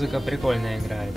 музыка прикольно играет.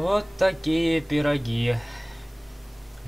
Вот такие пироги.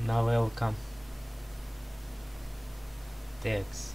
Новелка. Текс.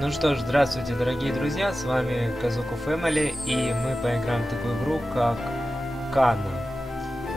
Ну что ж, здравствуйте, дорогие друзья, с вами Казуку Family, и мы поиграем в такую игру, как Кана.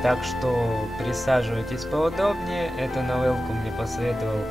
Так что присаживайтесь поудобнее, эту новелку мне посоветовал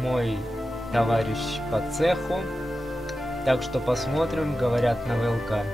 мой товарищ по цеху. Так что посмотрим, говорят, новелка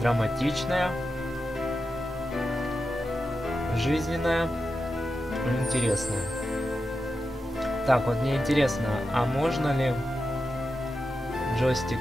драматичная, жизненная, интересная. Так, вот мне интересно, а можно ли джойстик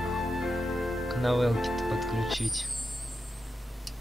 к новелке подключить?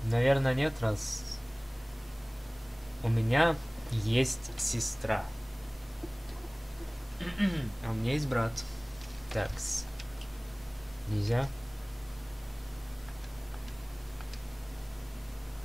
Наверное, нет, раз у меня есть сестра. а у меня есть брат. Такс. Нельзя.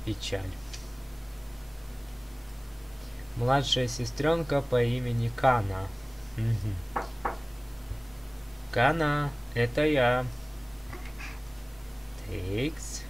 Печаль. Младшая сестренка по имени Кана. Угу. Кана, это я. Тейкс.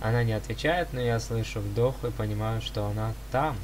Она не отвечает, но я слышу вдох и понимаю, что она там.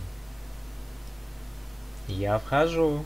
Я вхожу.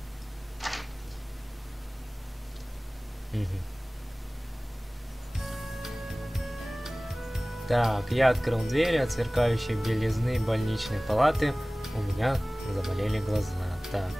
Так, я открыл двери от сверкающей белизны больничной палаты. У меня заболели глаза. Так,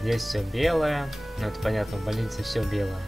здесь все белое. Ну, это понятно, в больнице все белое.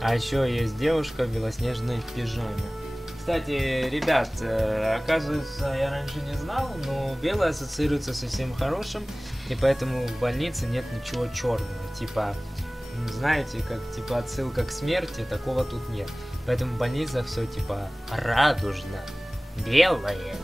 А еще есть девушка в белоснежной пижаме. Кстати, ребят, э, оказывается, я раньше не знал, но белое ассоциируется со всем хорошим, и поэтому в больнице нет ничего черного. Типа, знаете, как типа отсылка к смерти, такого тут нет. Поэтому больница все типа радужно, белое.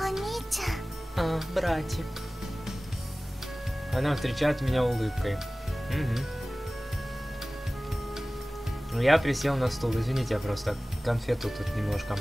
Онича. А, братик. Она встречает меня улыбкой. Угу. Я присел на стул. Извините, я просто конфету тут немножко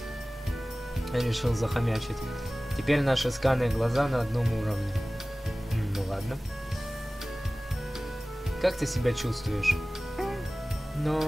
решил захомячить. Теперь наши сканы глаза на одном уровне. Ну ладно. Как ты себя чувствуешь? Но...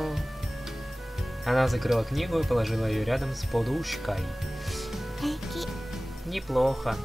Она закрыла книгу и положила ее рядом с подушкой. Неплохо.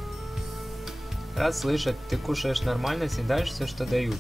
Рад слышать, ты кушаешь нормально, съедаешь все, что дают.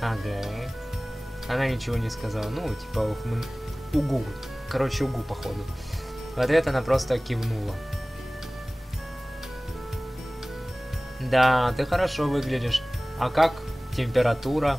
Ага. Она ничего не сказала. Ну, типа, ухмы... угу. Короче, угу, походу. В ответ она просто кивнула. Да, ты хорошо выглядишь. А как температура?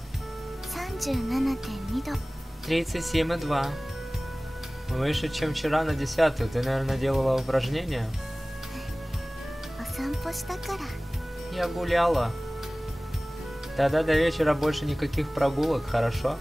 37,2. Выше, чем вчера на десятую. Ты, наверное, делала упражнения? Я гуляла. Тогда до вечера больше никаких прогулок, хорошо?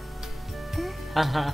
Ага.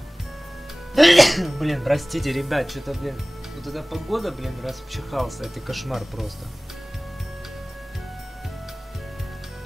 блин, простите, ребят, что-то, блин, вот эта погода, блин, распчихался. Это кошмар просто.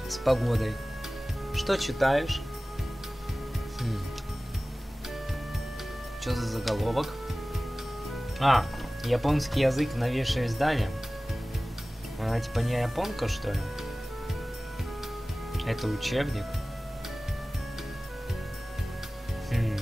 С погодой. Что читаешь? Хм. Что за заголовок? А, японский язык новейшее издание. Она типа не японка, что ли? Это учебник. Хм.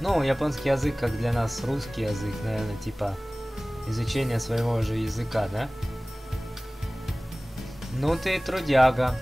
Ну, японский язык, как для нас русский язык, наверное, типа изучение своего же языка, да? Ну ты трудяга.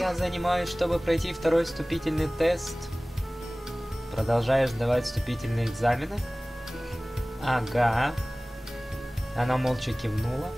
Я занимаюсь, чтобы пройти второй вступительный тест. Продолжаешь сдавать вступительные экзамены? Ага. Она молча кивнула.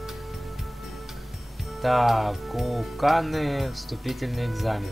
Так, у Каны вступительные экзамены.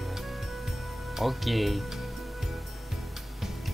Окей.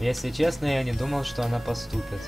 Если честно, я не думал, что она поступит.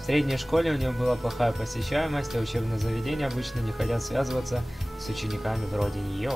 В средней школе у нее была плохая посещаемость, а учебные заведения обычно не хотят связываться с учениками вроде нее.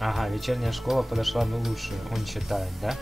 Ага, вечерняя школа подошла бы лучше, он считает, да?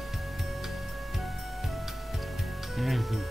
Мгм.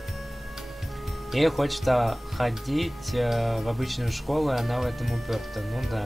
Ей хочется ходить э, в обычную школу, и она в этом уперта. Ну да.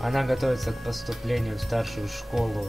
Она готовится к поступлению в старшую школу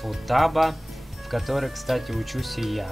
Футаба, в которой, кстати, учусь и я.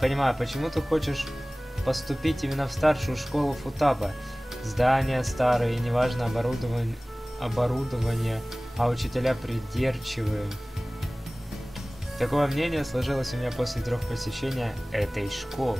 Понимаю, почему ты хочешь поступить именно в старшую школу Футаба? Здания старые, неважно оборудование, оборудование, а учителя придирчивые. Такое мнение сложилось у меня после трех посещения этой школы.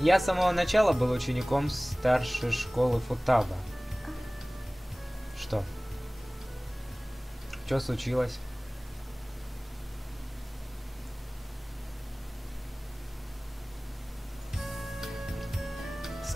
Я с самого начала был учеником старшей школы Футаба. Что? Что случилось?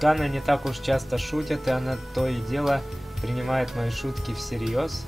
Каной не так уж часто шутят, и она то и дело принимает мои шутки всерьез.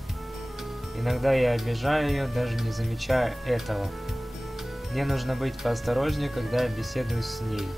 Иногда я обижаю ее, даже не замечая этого. Мне нужно быть поосторожнее, когда я беседую с ней.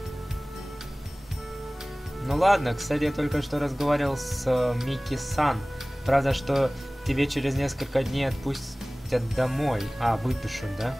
Ну ладно, кстати, я только что разговаривал с э, Микки Сан. Правда, что тебе через несколько дней отпустят домой. А, выпишут, да?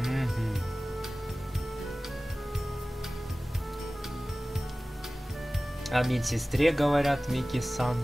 Мгм. О медсестре говорят Мики-сан.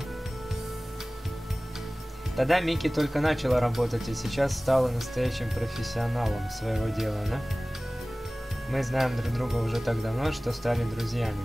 Тогда Мики только начала работать и сейчас стала настоящим профессионалом своего дела, да? Мы знаем друг друга уже так давно, что стали друзьями.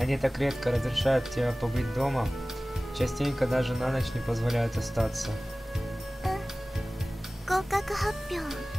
Они так редко разрешают тебе побыть дома, частенько даже на ночь не позволяют остаться.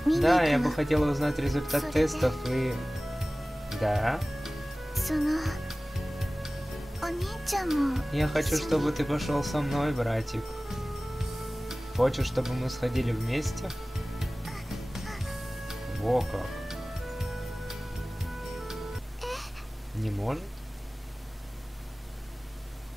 Да, я бы хотела узнать результат тестов и... Да? Я хочу, чтобы ты пошел со мной, братик. Хочешь, чтобы мы сходили вместе? Во как. Э? Не может?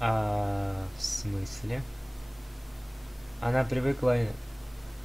А в смысле? Она привыкла,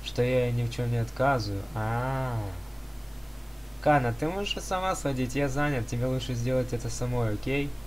что я ей ни в чем не отказываю. А, -а, а. Кана, ты можешь сама сходить, я занят. Тебе лучше сделать это самой, окей? Okay?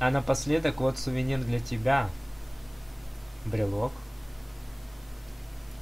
А напоследок вот сувенир для тебя. Брелок.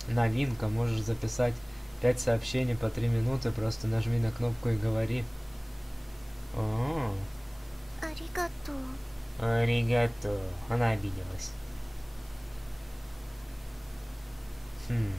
Новинка. Можешь записать 5 сообщений по 3 минуты. Просто нажми на кнопку и говори. О. Аригато. Аригато. Она обиделась. Хм.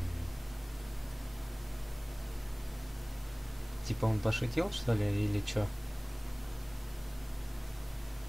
Типа он пошутил, что ли, или чё?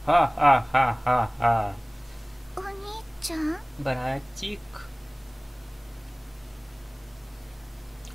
Ха-ха-ха-ха-ха. О, Нитян. Братик.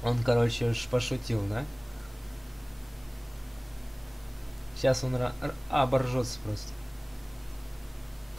Он, короче, уж пошутил, да? Сейчас он оборжется просто.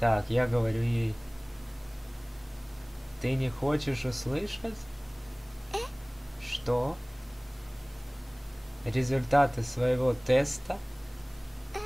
Так, я говорю ей. Ты не хочешь услышать? Э? Что? Результаты своего теста? Э?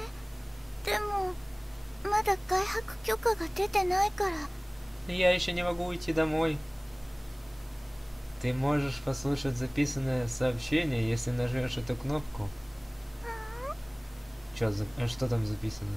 Я еще не могу уйти домой. Ты можешь послушать записанное сообщение, если нажмешь эту кнопку. Чё, за- э, что там записано?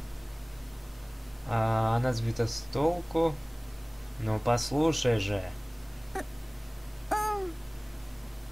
А, она сбита с толку. Ну послушай же. うん、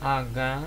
Ага.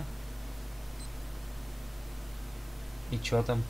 И чё там?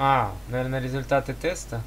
А, наверное, результаты теста?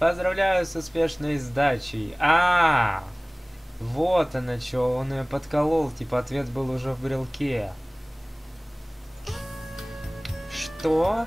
Поздравляю с успешной сдачей. А, вот она что, он ее подколол, типа ответ был уже в брелке. Что?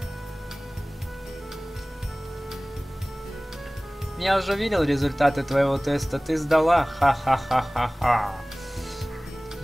Я уже видел результаты твоего теста, ты сдала. Ха-ха-ха-ха-ха.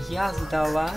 Я сдала?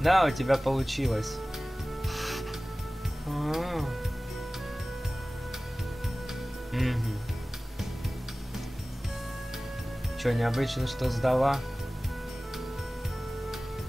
Да, у тебя получилось. А. Мгм. Чё, необычно, что сдала?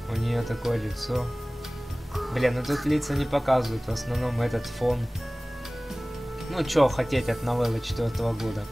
У нее такое лицо. Блин, ну тут лица не показывают, в основном этот фон. Ну, чё хотеть от новеллы четвертого года.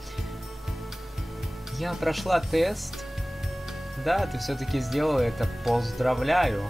Я прошла тест. Да, ты все-таки сделала это. Поздравляю.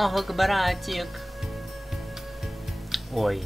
ゃん Ох, братик. Ой.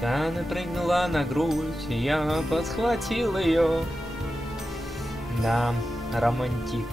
Кана прыгнула на грудь, я подхватил ее. Да, романтик.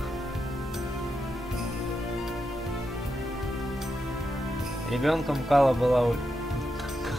Ребенком Кала была...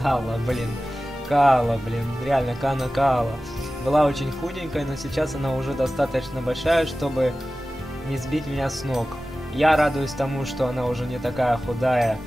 Кала, блин. Кала, блин. Реально, Кана Кала. Была очень худенькая, но сейчас она уже достаточно большая, чтобы не сбить меня с ног. Я радуюсь тому, что она уже не такая худая,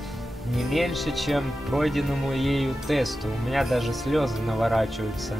не меньше, чем пройденному ею тесту. У меня даже слезы наворачиваются.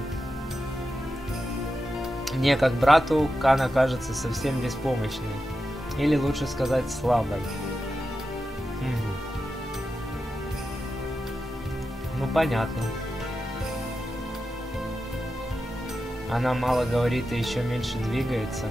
Мне, как брату, Кана кажется совсем беспомощной. Или лучше сказать, слабой. Мгм. Ну, понятно. Она мало говорит и еще меньше двигается.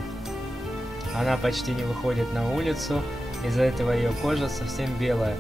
Она почти не выходит на улицу, из-за этого ее кожа совсем белая.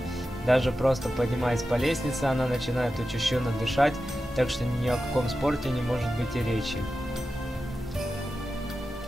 Даже просто поднимаясь по лестнице, она начинает учащенно дышать, так что ни о каком спорте не может быть и речи.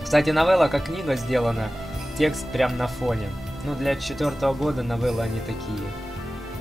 Кстати, новелла как книга сделана, текст прям на фоне. Ну, для четвертого года новеллы они такие.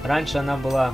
Раньше она была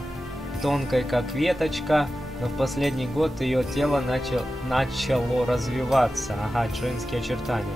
тонкой, как веточка, но в последний год ее тело начал, начало развиваться. Ага, женские очертания.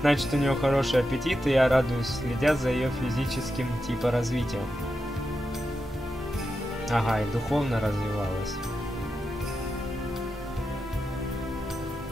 Значит, у нее хороший аппетит, и я радуюсь, следя за ее физическим типа развитием. Ага, и духовно развивалась.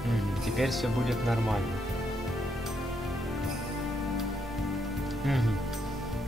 Мгм, теперь все будет нормально. Мгм.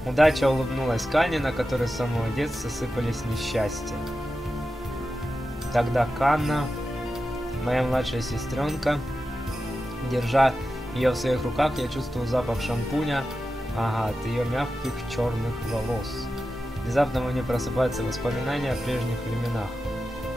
Удача улыбнулась Кане, на которой с самого детства сыпались несчастья. Тогда Канна, моя младшая сестренка, держа ее в своих руках, я чувствую запах шампуня, ага, от ее мягких черных волос. Внезапно во мне просыпаются воспоминания о прежних временах.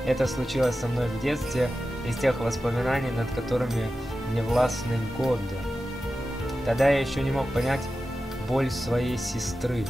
Это случилось со мной в детстве, из тех воспоминаний, над которыми не властны годы. Тогда я еще не мог понять боль своей сестры.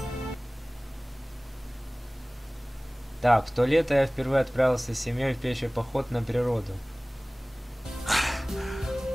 Так, в то лето я впервые отправился с семьей в пеший поход на природу.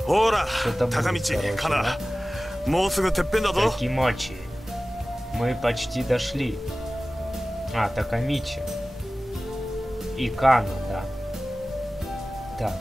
Ора, Такамичи, Кана, Такимочи, мы почти дошли. А, Такамичи. И Кана, да. Так.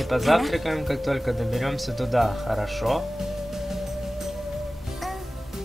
Мы позавтракаем, как только доберемся туда, хорошо?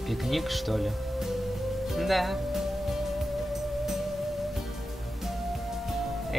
Пикник, что ли? Да.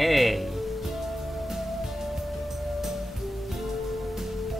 Эй!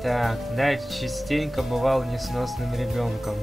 Так, да, частенько бывал несносным ребенком.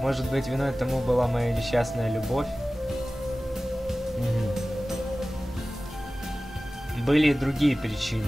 Может быть, виной тому была моя несчастная любовь? Мгм. Были и другие причины.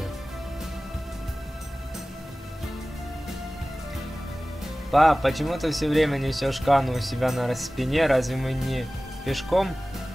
Пап, почему ты все время несешь Кану у себя на спине? Разве мы не пешком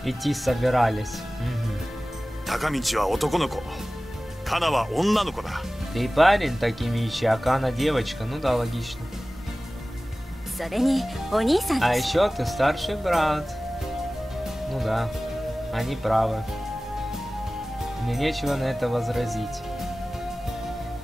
идти собирались? Мгм. 高道は男の子カナは女の子だ Ты парень Такимичи, а Кана девочка. Ну да, логично. それにお兄さん А だし еще ты старший брат. Ну да, они правы. Мне нечего на это возразить.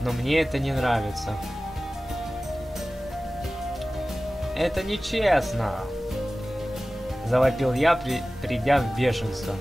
Но мне это не нравится. Это нечестно! Завопил я, при- придя в бешенство.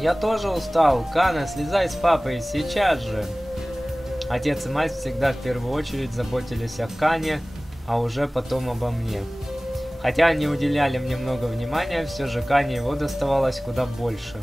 Я тоже устал. Кана, слезай с папой сейчас же. Отец и мать всегда в первую очередь заботились о Кане, а уже потом обо мне. Хотя они уделяли мне много внимания, все же Кане его доставалось куда больше.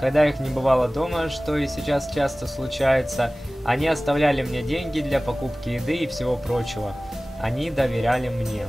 Когда их не бывало дома, что и сейчас часто случается, они оставляли мне деньги для покупки еды и всего прочего. Они доверяли мне.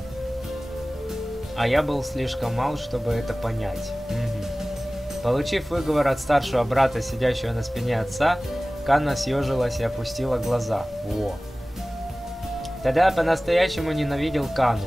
А я был слишком мал, чтобы это понять. Мгм. Получив выговор от старшего брата, сидящего на спине отца, Канна съежилась и опустила глаза. Во. Тогда я по-настоящему ненавидел Кану.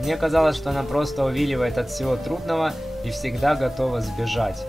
Мне казалось, что она просто увиливает от всего трудного и всегда готова сбежать.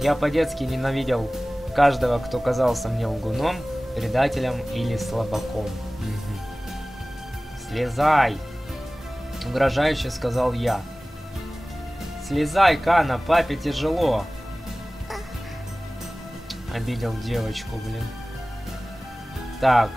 Я по-детски ненавидел каждого, кто казался мне лгуном, предателем или слабаком. Мгм. «Слезай!» — угрожающе сказал я. «Слезай, Кана, папе тяжело!» Обидел девочку, блин. Так,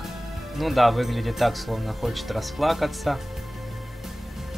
ну да, выглядит так, словно хочет расплакаться.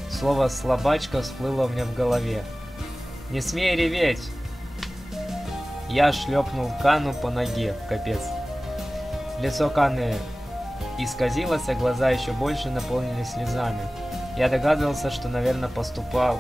Слово «слабачка» всплыло мне в голове. «Не смей реветь!» Я шлепнул Кану по ноге, капец. Лицо Каны исказилось, а глаза еще больше наполнились слезами. Я догадывался, что, наверное, поступал...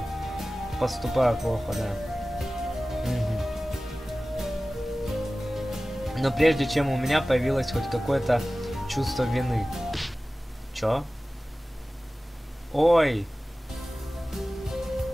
Поступаю плохо, да. Но прежде чем у меня появилось хоть какое-то чувство вины. Чё? Ой!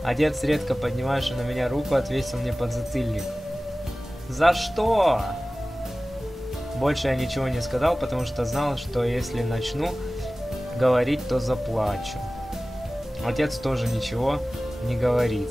Отец, редко поднимающий на меня руку, отвесил мне подзатыльник. За что? Больше я ничего не сказал, потому что знал, что если начну говорить, то заплачу. Отец тоже ничего не говорит.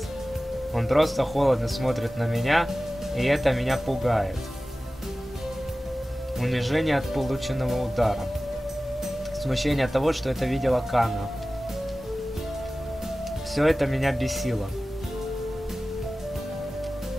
Он просто холодно смотрит на меня, и это меня пугает. Унижение от полученного удара. Смущение от того, что это видела Кана. Все это меня бесило.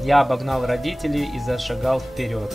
Я обогнал родителей и зашагал вперед.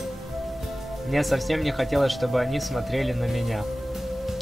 Мне совсем не хотелось, чтобы они смотрели на меня.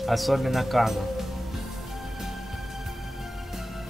Особенно Кана.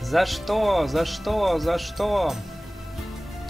За что? За что? За что?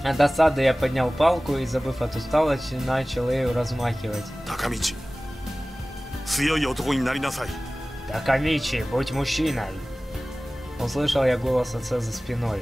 От досады я поднял палку и, забыв от усталости, начал ее размахивать. Такамичи, сильный Такамичи, будь мужчиной! Услышал я голос отца за спиной.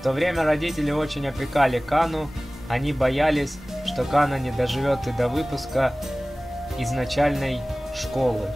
В то время родители очень опекали Кану, они боялись, что Кана не доживет и до выпуска изначальной школы.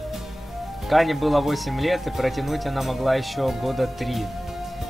Кане было 8 лет, и протянуть она могла еще года 3.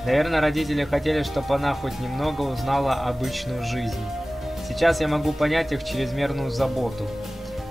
Наверное, родители хотели, чтобы она хоть немного узнала обычную жизнь. Сейчас я могу понять их чрезмерную заботу.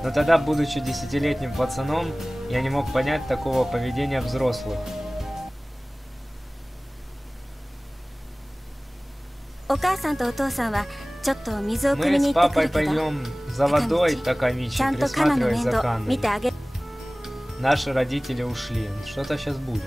Но тогда, будучи десятилетним пацаном, я не мог понять такого поведения взрослых. Мы с папой пойдем за водой, Такамичи, присматривать за Каной. Наши родители ушли. Что-то сейчас будет.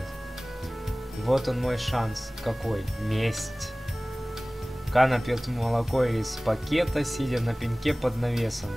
Вот он мой шанс. Какой? Месть. Кана пьет молоко из пакета, сидя на пеньке под навесом.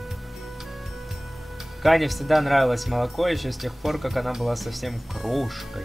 Кане всегда нравилось молоко еще с тех пор, как она была совсем кружкой.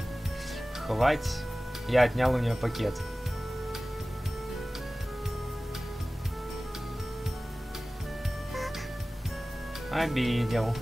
Хвать. Я отнял у нее пакет. Обидел.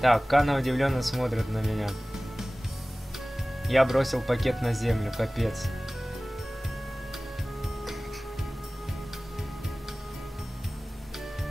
Так, Кана удивленно смотрит на меня. Я бросил пакет на землю, капец.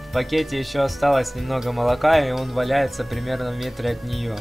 В пакете еще осталось немного молока, и он валяется примерно в метре от нее.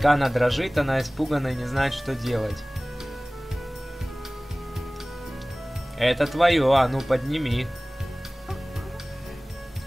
Кана дрожит, она испугана и не знает, что делать. Это твое, а ну подними.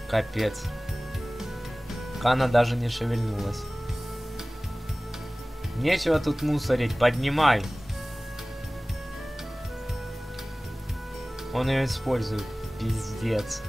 Капец. Кана даже не шевельнулась. Нечего тут мусорить, поднимай. Он ее использует. Пиздец.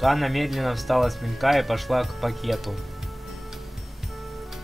Кана медленно встала с пенька и пошла к пакету.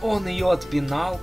Он ее отпинал?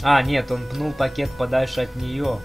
А, нет, он пнул пакет подальше от нее.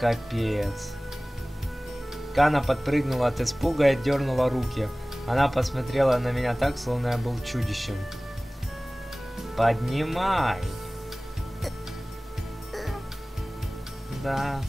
Капец. Кана подпрыгнула от испуга и отдернула руки. Она посмотрела на меня так, словно я был чудищем. Поднимай. Да.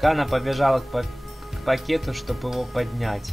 Кана побежала к, па- к пакету, чтобы его поднять.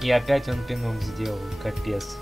И опять он пинок сделал. Капец.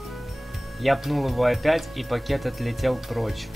Я пнул его опять, и пакет отлетел прочь.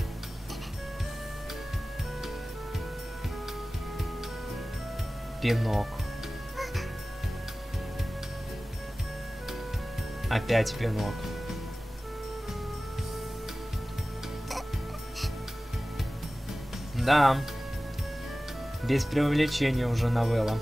Пинок. Опять пинок. Да. Без преувеличения уже новелла.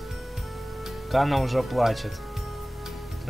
Кана уже плачет.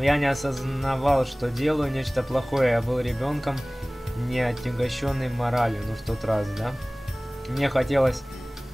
Я не осознавал, что делаю нечто плохое. Я был ребенком, не отягощенный моралью. Ну, в тот раз, да? Мне хотелось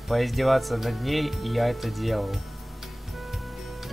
поиздеваться над ней, и я это делал.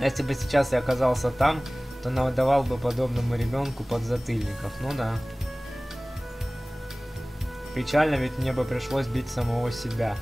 Если бы сейчас я оказался там, то надавал бы подобному ребенку подзатыльников. Ну да. Печально, ведь мне бы пришлось бить самого себя.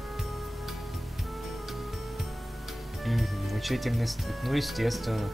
Мгм, Мучительный стыд. Ну, естественно.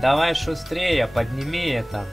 Давай шустрее, подними это.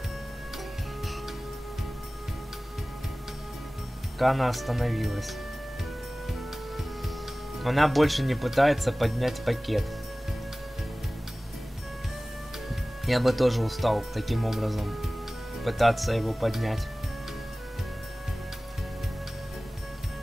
Кана остановилась. Она больше не пытается поднять пакет. Я бы тоже устал таким образом пытаться его поднять.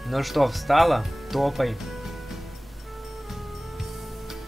Ну что, встала? Топай.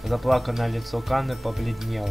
Заплаканное лицо Каны побледнело.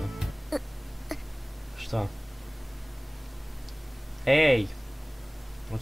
Что? Эй! Ну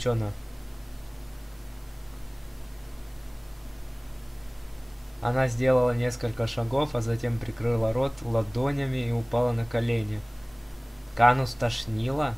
она? Сделала несколько шагов, а затем прикрыла рот ладонями и упала на колени. Кану стошнило?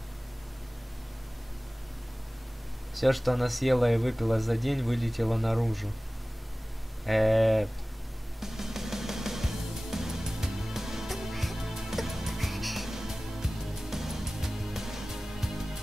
Все, что она съела и выпила за день, вылетело наружу. Э,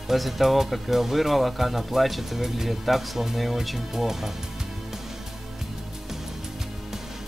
После того, как ее вырвало, Кана плачет и выглядит так, словно ей очень плохо.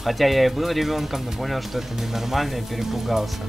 Хотя я и был ребенком, но понял, что это ненормально и перепугался.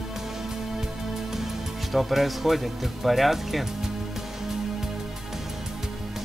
Что происходит? Ты в порядке?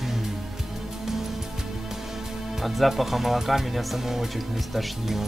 Хм. От запаха молока меня самого чуть не стошнило.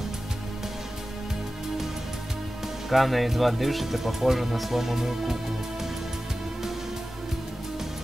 Кана едва дышит и похожа на сломанную куклу.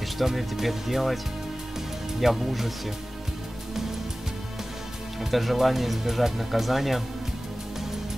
И что мне теперь делать? Я в ужасе. Это желание избежать наказания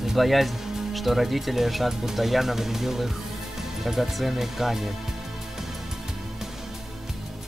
и боязнь, что родители решат, будто я навредил их драгоценной Кане.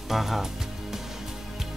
Ага.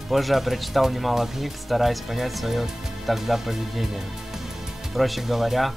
Позже я прочитал немало книг, стараясь понять свое тогда поведение. Проще говоря,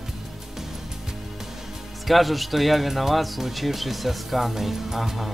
скажут, что я виноват в случившейся с Каной. Ага.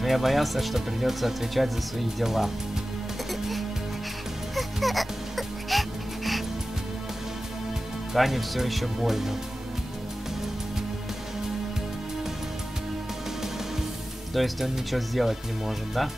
Но я боялся, что придется отвечать за свои дела. Кане все еще больно. То есть он ничего сделать не может, да?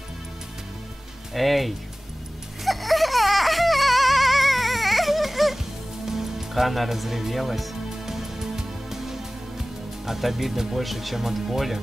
Эй! Кана разревелась. От обиды больше, чем от боли.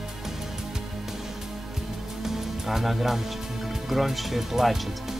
Она громче, громче плачет.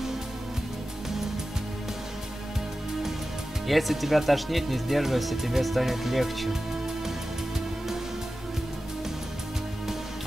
Если тебя тошнит, не сдерживайся, тебе станет легче.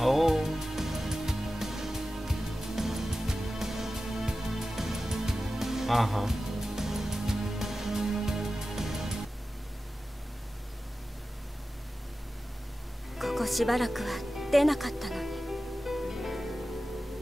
Оу. Ага.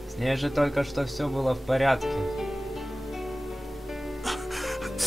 С ней же только что все было в порядке.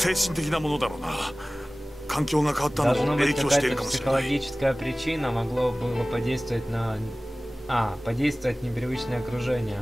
精神的なものだろうな環境が変わったの Должно も影 быть 響している какая-то かもしれない психологическая причина могло было подействовать на... А, подействовать непривычное окружение.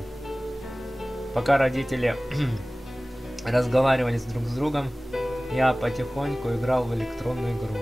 Пока родители разговаривали с друг с другом, я потихоньку играл в электронную игру.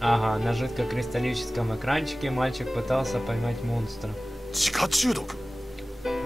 Ага, на жидкокристаллическом экранчике мальчик пытался поймать монстра. 地下中毒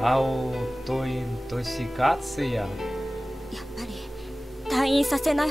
аутоинтоксикация.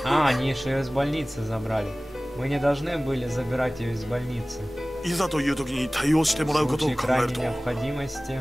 А, они еще ее из больницы забрали. Мы не должны были забирать ее из больницы. В случае крайней необходимости.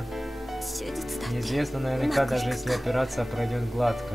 Неизвестно наверняка, даже если операция пройдет гладко.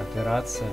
Операция.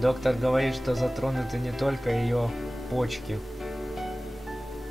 Доктор говорит, что затронуты не только ее почки.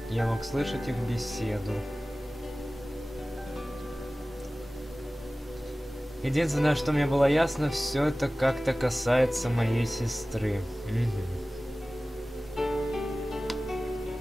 Я мог слышать их беседу. Единственное, что мне было ясно, все это как-то касается моей сестры. Мгм.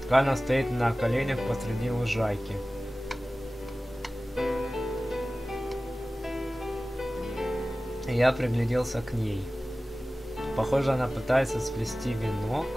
Кана стоит на коленях посреди лужайки. Я пригляделся к ней. Похоже, она пытается сплести венок.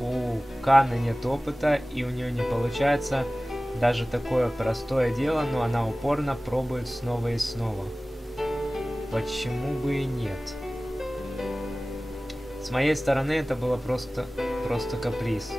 У Каны нет опыта, и у нее не получается даже такое простое дело, но она упорно пробует снова и снова. Почему бы и нет? С моей стороны это было просто, просто каприз.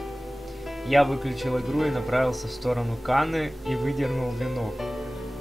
Я выключил игру и направился в сторону Каны и выдернул венок.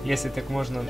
Если так можно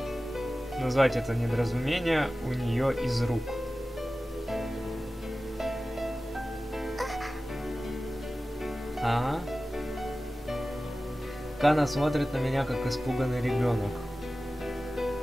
назвать это недоразумение, у нее из рук. А? Кана смотрит на меня, как испуганный ребенок.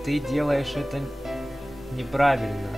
Ты делаешь это неправильно.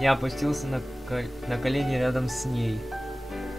Я опустился на, ко- на колени рядом с ней.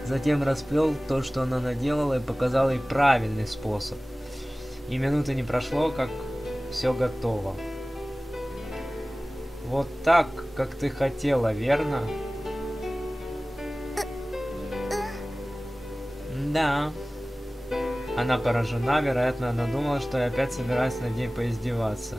Затем расплел то, что она наделала, и показал ей правильный способ. И минуты не прошло, как все готово. Вот так, как ты хотела, верно? Да. Она поражена, вероятно, она думала, что я опять собираюсь над ней поиздеваться.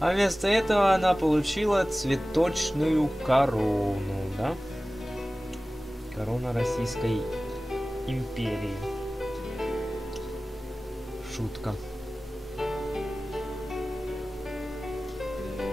А вместо этого она получила цветочную корону, да? Корона Российской империи. Шутка.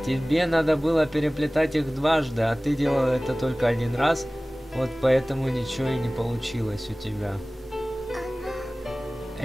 Тебе надо было переплетать их дважды, а ты делал это только один раз, вот поэтому ничего и не получилось у тебя.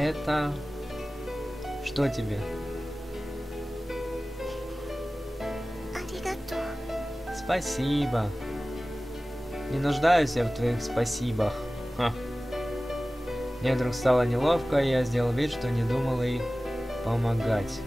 Это... Что тебе? Спасибо. Не нуждаюсь я в твоих спасибах. Ха. Мне вдруг стало неловко, и я сделал вид, что не думал и помогать.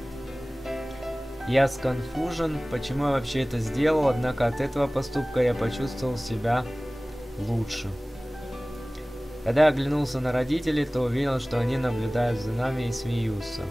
Я сконфужен, почему я вообще это сделал, однако от этого поступка я почувствовал себя лучше. Когда оглянулся на родителей, то увидел, что они наблюдают за нами и смеются.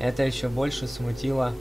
Это еще больше смутило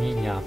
меня.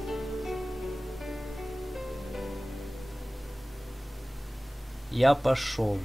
Я пошел.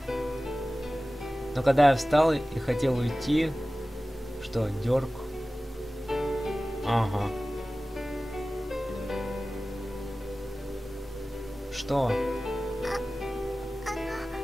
Но когда я встал и хотел уйти, что, дерг? Ага. Что?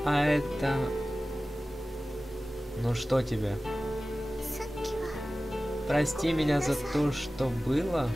А это... Ну что тебе? Прости меня за то, что было.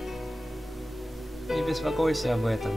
Не беспокойся об этом.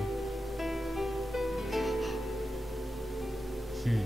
Хм.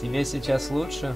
Тебе сейчас лучше?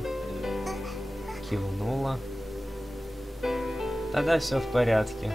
Кивнула. Тогда все в порядке.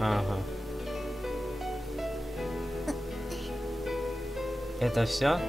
Ага. Это все?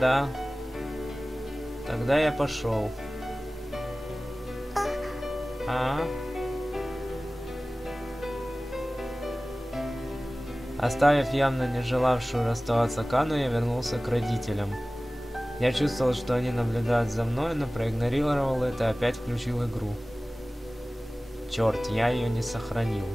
Да. Тогда я пошел. А? Оставив явно не желавшую расставаться Кану, я вернулся к родителям. Я чувствовал, что они наблюдают за мной, но проигнорировал это и опять включил игру. Черт, я ее не сохранил.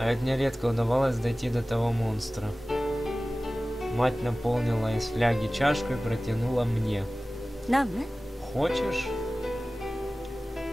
А мне редко удавалось дойти до того монстра. Мать наполнила из фляги чашку и протянула мне. ナム Хочешь?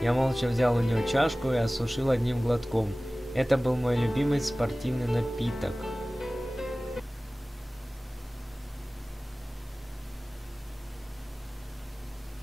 Я молча взял у нее чашку и осушил одним глотком. Это был мой любимый спортивный напиток.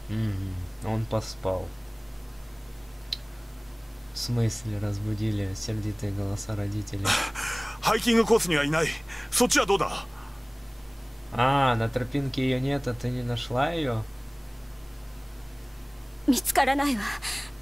Мгм, он поспал В смысле разбудили сердитые голоса родителей? ハイキングコースにはいないそっちはどうだ А, на тропинке ее нет, а ты не нашла ее? 見つからないわ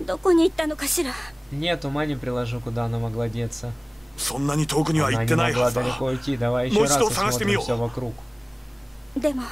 どこに行ったのかしら Нет, ума не приложу, куда она могла деться. そんなに遠くには Она 行っ не てない могла はずだ далеко уйти. Давай еще Может, раз что,探してみ осмотрим よう。 все вокруг. でも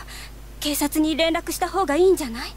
警察に連絡した方がいいんじゃない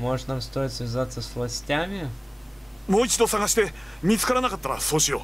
Может, нам стоит связаться с властями? もう一度探して見つからなかったらそうしよ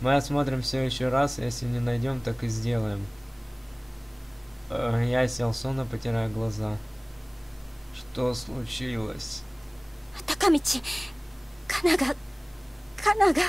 Мы осмотрим все еще раз, если не найдем, так и сделаем. Э, Я сел сонно, потирая глаза. Что случилось? 高道カナがカナが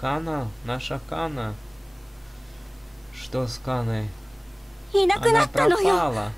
Кана, наша Кана. Что с Каной? いなくな Она ったのよ пропала.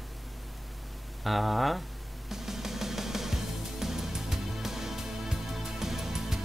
А?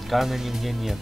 Кана нигде нет.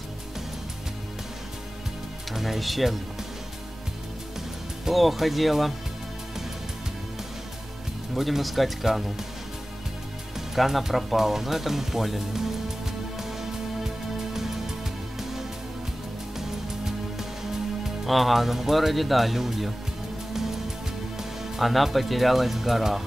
Она исчезла. Плохо дело. Будем искать Кану. Кана пропала, но это мы поняли. Ага, ну в городе, да, люди. Она потерялась в горах.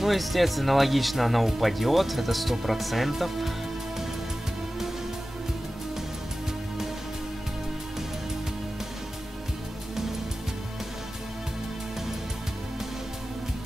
Ну, естественно, логично, она упадет, это сто процентов.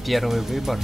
Первый выбор.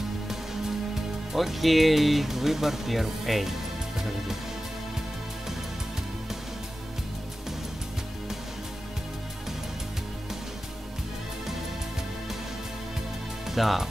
Окей, выбор первый. Эй, подожди. Так.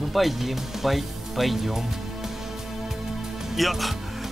Ну пойдем, пой, пойдем. Я,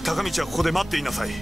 Такамичи, ходе матте инасай.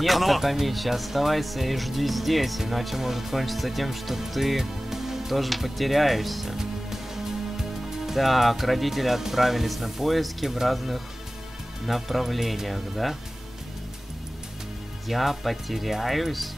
Нет, Такамичи, оставайся и жди здесь, иначе может кончиться тем, что ты тоже потеряешься. Так, родители отправились на поиски в разных направлениях, да? Я потеряюсь?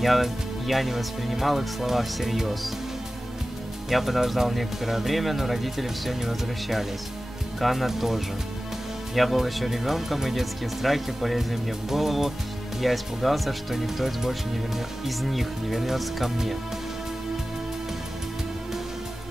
Я, я не воспринимал их слова всерьез. Я подождал некоторое время, но родители все не возвращались. Кана тоже. Я был еще ребенком, и детские страхи полезли мне в голову. Я испугался, что никто из больше не вернет, из них не вернется ко мне.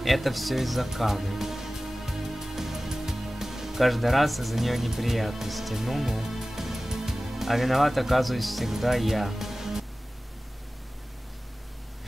Это все из-за Каны. Каждый раз из-за нее неприятности. Ну-ну. А виноват оказываюсь всегда я.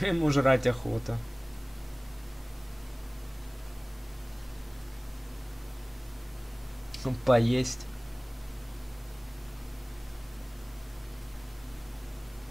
Ему жрать охота. Поесть.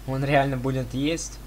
Он реально будет есть?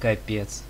Капец.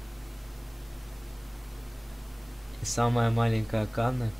И самая маленькая Канна.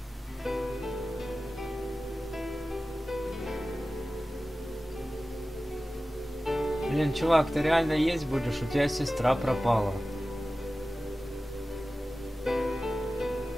Блин, чувак, ты реально есть будешь? У тебя сестра пропала.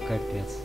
Капец.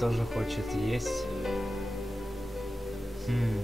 Тоже хочет есть. Хм.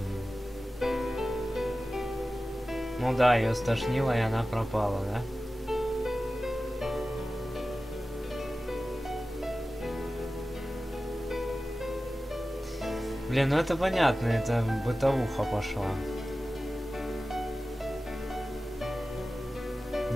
Ну да, ее стошнило, и она пропала, да? Блин, ну это понятно, это бытовуха пошла.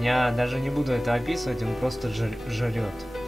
Я даже не буду это описывать, он просто жр- жрет.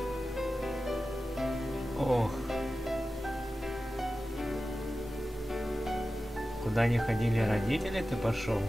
Куда не ходили родители, ты пошел?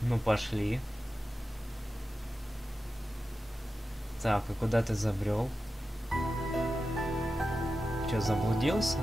Ну пошли. Так, и куда ты забрел? Че, заблудился?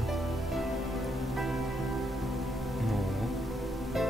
Ну.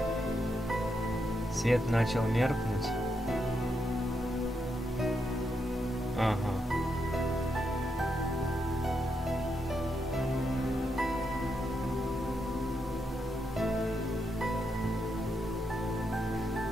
Свет начал меркнуть.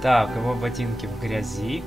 Так, его ботинки в грязи.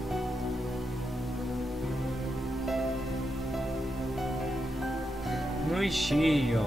Ну ищи ее.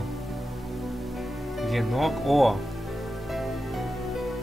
Венок. О!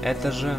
Это же...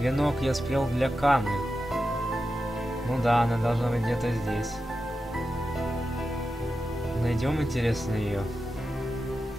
Венок я спел для Каны. Ну да, она должна быть где-то здесь. Найдем, интересно, ее.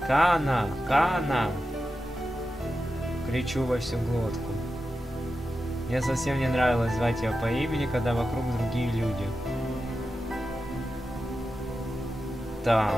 Кана! Кана! Кричу во всю глотку. Мне совсем не нравилось звать ее по имени, когда вокруг другие люди. Так.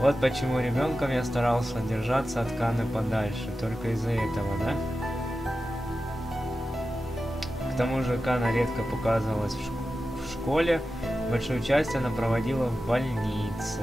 Вот почему ребенком я старался держаться от Каны подальше, только из-за этого, да? К тому же Кана редко показывалась в, шк в школе, большую часть она проводила в больнице.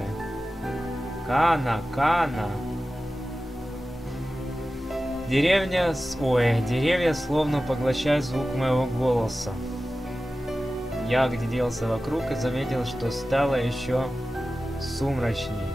Кана, Кана! Деревня... Ой, деревья словно поглощают звук моего голоса. Я огляделся вокруг и заметил, что стало еще сумрачнее.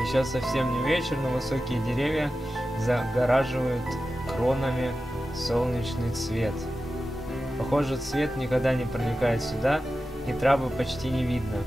Еще совсем не вечер, но высокие деревья загораживают кронами солнечный цвет. Похоже, свет никогда не проникает сюда, и травы почти не видно.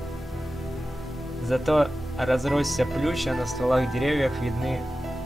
Зато разросся плющ, а на стволах деревьев видны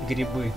грибы.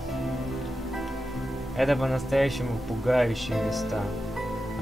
Это по-настоящему пугающие места.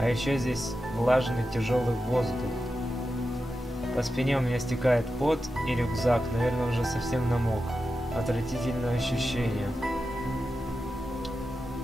А еще здесь влажный тяжелый воздух. По спине у меня стекает пот, и рюкзак, наверное, уже совсем намок. Отвратительное ощущение.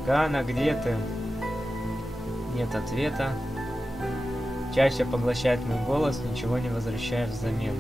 Кана, где ты? Нет ответа. Чаще поглощает мой голос, ничего не возвращая взамен.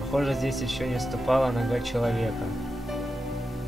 Похоже, здесь еще не ступала нога человека.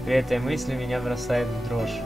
При этой мысли меня бросает в дрожь.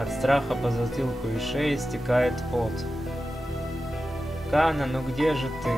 От страха по затылку и шее стекает пот. Кана, ну где же ты?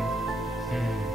Хм.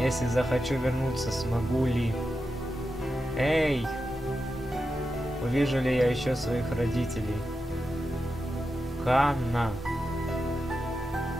Если захочу вернуться, смогу ли? Эй! Увижу ли я еще своих родителей? Канна!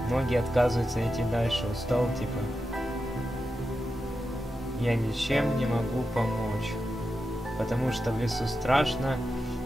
Ноги отказываются идти дальше, устал типа. Я ничем не могу помочь. Потому что в лесу страшно,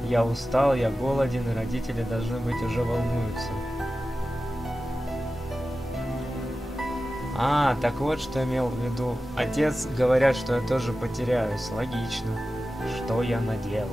я устал, я голоден, и родители должны быть уже волнуются. А, так вот, что имел в виду. Отец говорят, что я тоже потеряюсь. Логично. Что я наделал?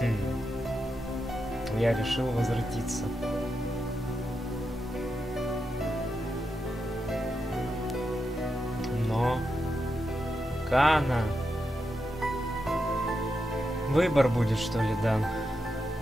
Хм. Я решил возвратиться. Кана... Выбор будет, что ли, дан?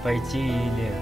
Пойти или...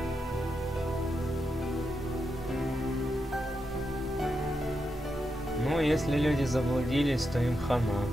Ну, если люди заблудились, то им хана.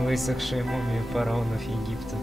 Высохшие мумии фараонов Египта.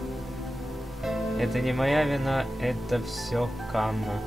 Это не моя вина, это все Канна.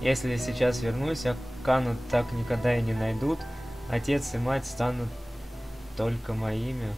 Если сейчас вернусь, Канну так никогда и не найдут, отец и мать станут только моими.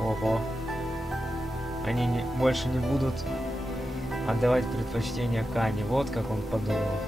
Ого. Они не, больше не будут отдавать предпочтение Кане. Вот как он подумал.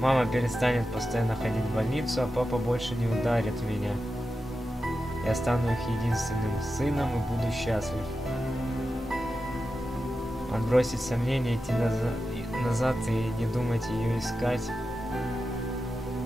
Мама перестанет постоянно ходить в больницу, а папа больше не ударит меня. Я стану их единственным сыном и буду счастлив. Отбросить сомнения, идти и- назад и не думать ее искать.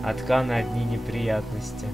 От Каны одни неприятности.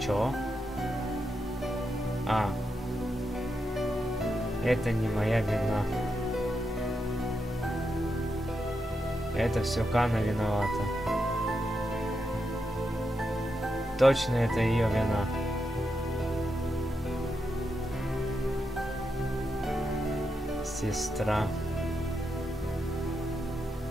Чё? А. Это не моя вина. Это все Кана виновата. Точно это ее вина. Сестра.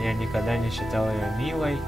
Я никогда не считал ее милой.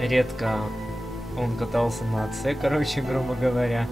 Редко он катался на отце, короче, грубо говоря.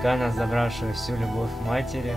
Кана, забравшая всю любовь матери.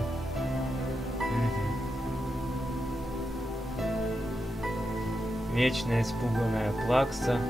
Вечно испуганная Плакса.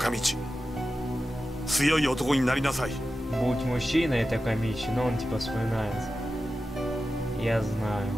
高道 強い男になりなさい Будь мужчиной, это комично, но он типа вспоминает. Я знаю.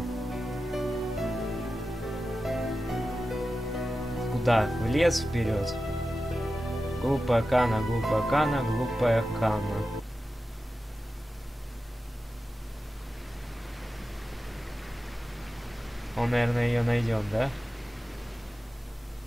Куда? В лес вперед. Глупая Кана, глупая Кана, глупая Кана. Он, наверное, ее найдет, да?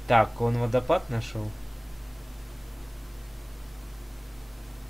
Так, он водопад нашел?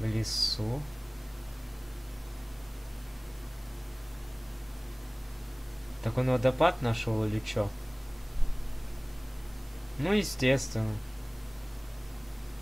В лесу. Так он водопад нашел или чё? Ну, естественно.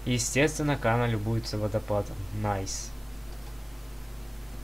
Естественно, Кана любуется водопадом. Nice.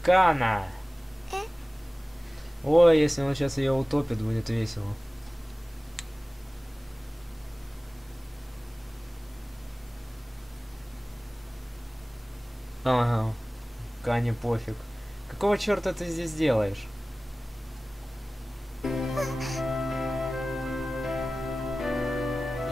Кана! Э? Ой, если он сейчас ее утопит, будет весело. Ага, Кане пофиг. Какого черта ты здесь делаешь?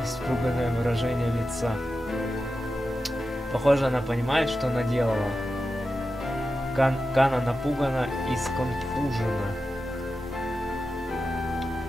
Испуганное выражение лица. Похоже, она понимает, что наделала. Кан Кана напугана и сконфужена.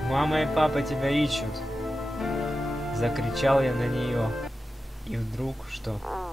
Мама и папа тебя ищут. Закричал я на нее. И вдруг что? Ха.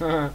Он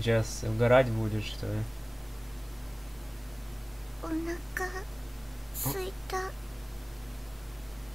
сейчас угорать будет, что ли?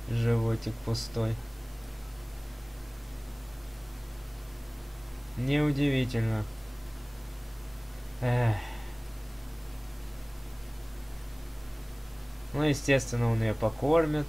Животик пустой. Неудивительно. Эх. Ну, естественно, он ее покормит.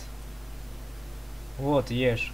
Вот, ешь.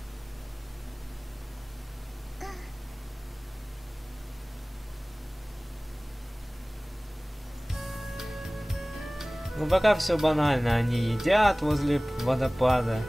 Ну, пока все банально. Они едят возле водопада.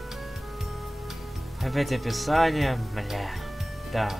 Опять описание. Бля. Так.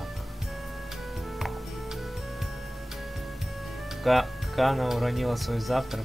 Ка Кана уронила свой завтрак.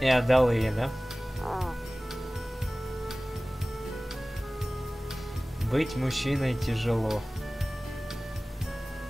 И отдал ей, да? Быть мужчиной тяжело.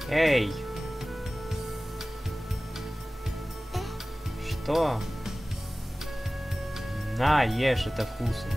Эй! Что? На, ешь, это вкусно.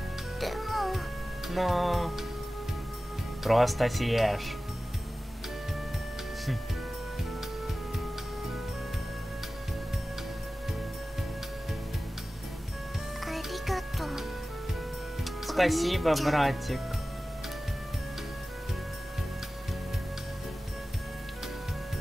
Но... Просто съешь. Спасибо, братик.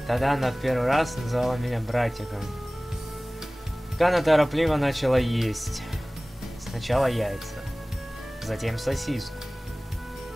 Тогда она первый раз назвала меня братиком. Кана торопливо начала есть. Сначала яйца, затем сосиску,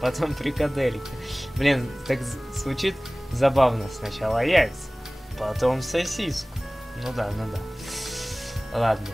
потом фрикадельки. Блин, так звучит забавно. Сначала яйца, потом сосиску. Ну да, ну да. Ладно,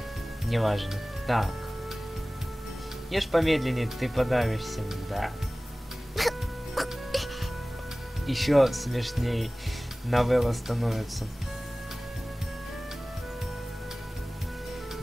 неважно. Так. Ешь помедленнее, ты подавишься, да. Еще смешней новелла становится.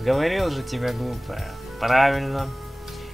Говорил же тебе, глупая. Правильно.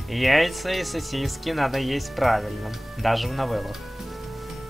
Яйца и сосиски надо есть правильно. Даже в новеллах.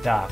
Так.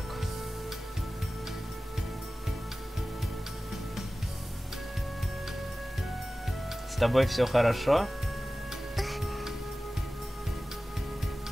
С тобой все хорошо?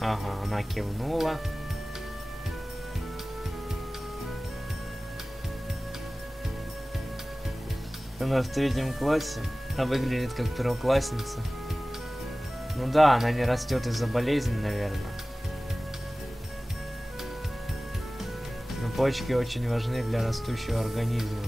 Ага, она кивнула. Она в третьем классе, а выглядит как первоклассница. Ну да, она не растет из-за болезни, наверное. Но почки очень важны для растущего организма.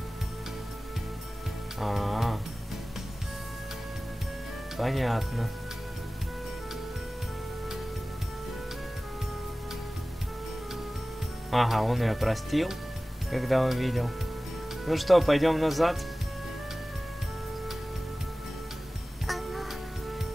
А, -а, -а. понятно. Ага, он ее простил, когда увидел. Ну что, пойдем назад?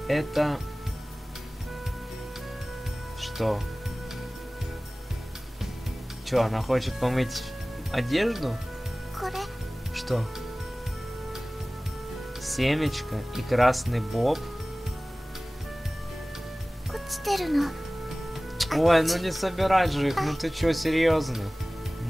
Это... Что? Че, она хочет помыть одежду? Что? Семечко и красный боб. Ой, ну не собирать же их, ну ты чё, серьезно?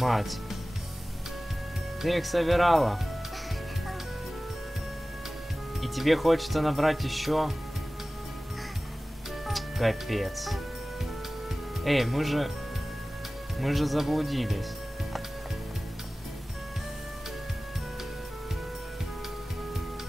Мать. Ты их собирала. И тебе хочется набрать еще? Капец. Эй, мы же... Мы же заблудились.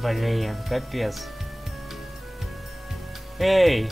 Блин, капец. Эй!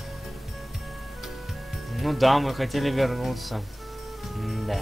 Ну да, мы хотели вернуться. Да.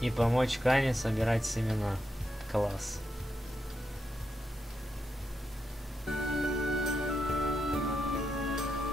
И помочь Кане собирать семена. Класс.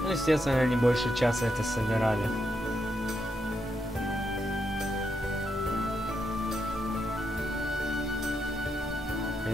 Ну, естественно, они больше часа это собирали.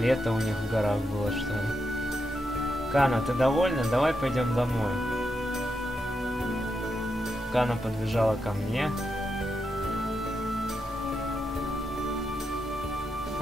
Лето у них в горах было, что ли. Кана, ты довольна? Давай пойдем домой. Кана подбежала ко мне.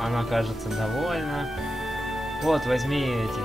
Она кажется довольна. Вот, возьми эти.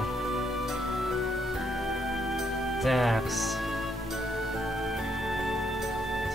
Такс.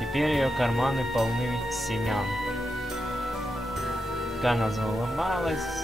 Теперь ее карманы полны семян. Кана заулыбалась.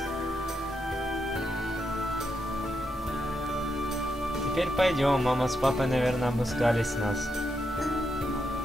Теперь пойдем, мама с папой, наверное, обыскались нас.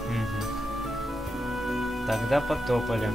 Мгм. Тогда потопали.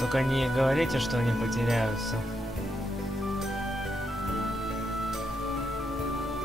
Только не говорите, что они потеряются.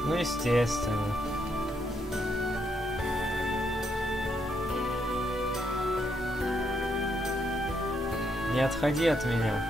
Ну, естественно. Не отходи от меня.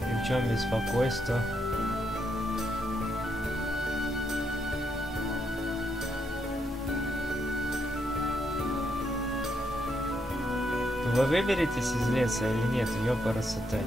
И в чем беспокойство? Вы выберетесь из леса или нет, ёпарасоте?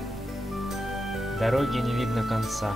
Дороги не видно конца.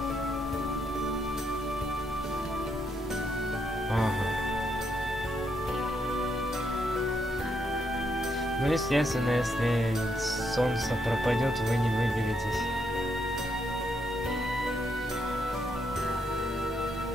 Ага. Ну, естественно, если солнце пропадет, вы не выберетесь.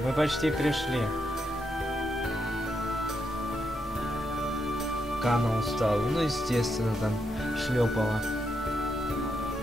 Мы почти пришли. Кана устала. Ну, естественно, там шлепала.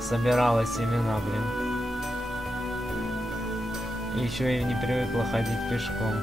Собирала семена, блин. Еще и не привыкла ходить пешком.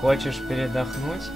Хочешь передохнуть?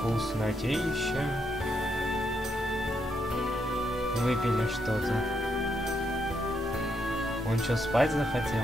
Вкуснотища. Выпили что-то. Он что, спать захотел?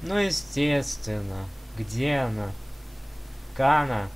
Ну, естественно. Где она? Кана.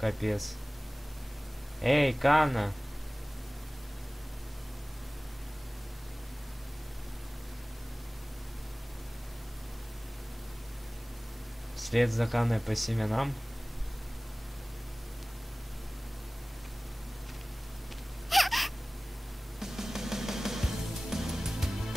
Капец. Эй, Кана. След заканы по семенам.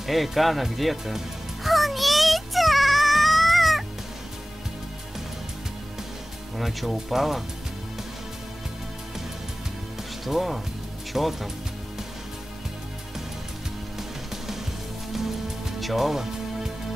Эй, Кана, где ты? Она что, упала? Что? Чё там? Пчела?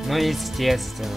Ну, естественно.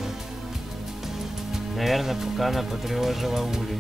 Наверное, пока она потревожила Ули.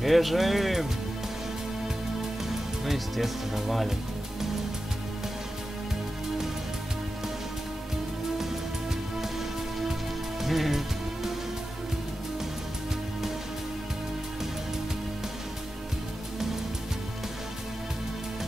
Бежим! Ну, естественно, валим.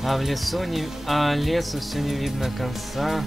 А в лесу не... А лесу все не видно конца.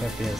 Капец.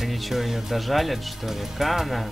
Они что, ее дожалят, что ли? Кана!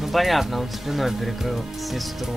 Ну понятно, он спиной перекрыл сестру.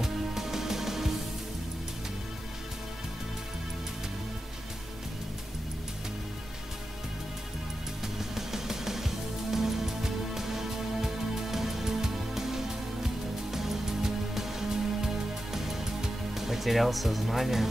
Потерял сознание.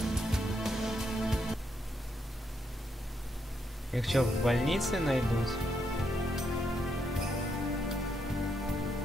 Их что, в больнице найдут?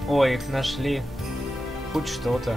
О, их нашли. Хоть что-то.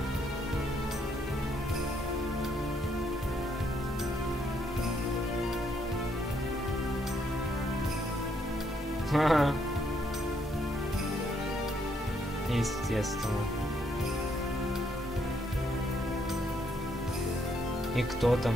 Кто там?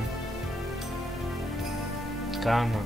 Кама.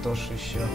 Кто ж еще?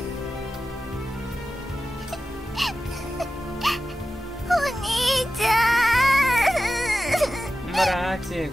Братик.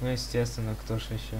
Ну, естественно, кто ж еще?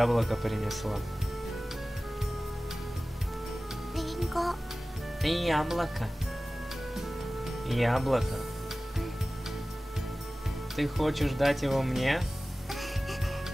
яблоко принесла. Ринго. Яблоко. Яблоко. Ты хочешь дать его мне?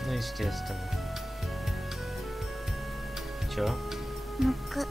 Ну, естественно. Чё? Ну-ка.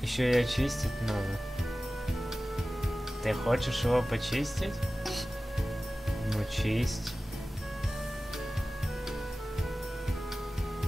Еще и очистить надо. Ты хочешь его почистить? Ну, чисть.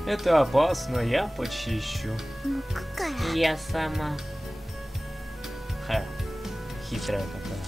Это опасно, я почищу. Я сама. Ха, хитрая какая.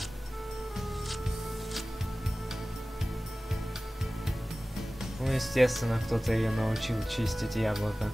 Ну, естественно, кто-то ее научил чистить яблоко.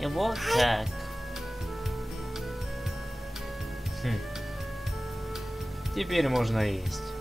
И вот так. Хм. Теперь можно есть.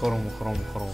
Хрум, хрум, хрум.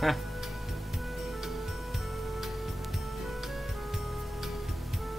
Ха.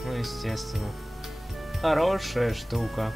Ну, естественно. Хорошая штука.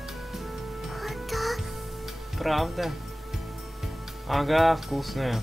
Правда? Ага, вкусная.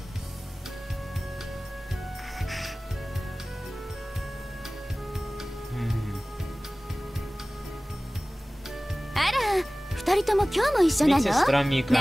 медсестра Мика.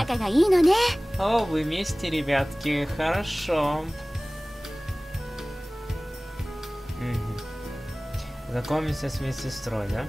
О, вы вместе, ребятки. Хорошо. Угу. Знакомимся с медсестрой, да?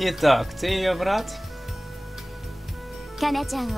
Итак, ты ее брат? Кана-чан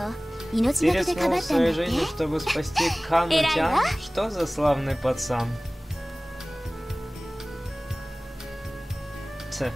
Переснул свою жизнь, чтобы спасти Канутян? Что за славный пацан? Ц.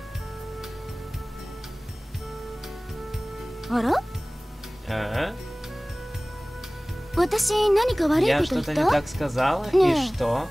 Я что-то не так сказала? И что?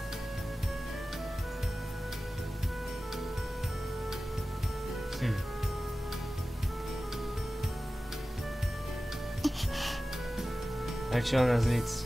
чего она злится?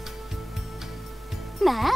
Да.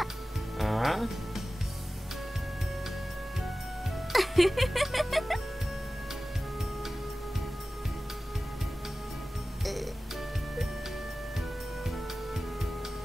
А?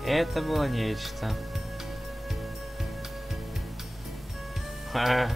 Это было нечто. Ха.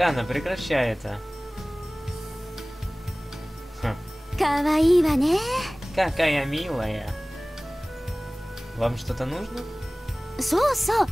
Кана, прекращай это. Ха, かわいいわね какая милая. Вам что-то нужно? そうそう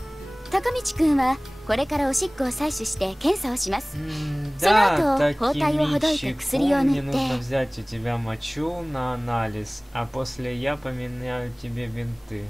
高道くんはこれからおしっこを採取して検査をします М, Золото, Да, хватай его, дай, как сырьё мне на нужно те. взять у тебя мочу на анализ, а после я поменяю тебе бинты.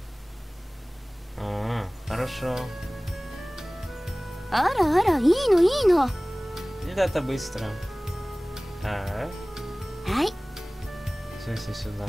А, хорошо. あらあらいいのいいの когда-то быстро. А? Ай. Все, смысле сюда?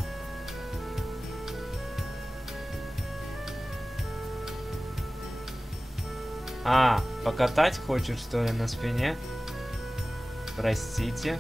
А, покатать хочешь, что ли, на спине? Простите.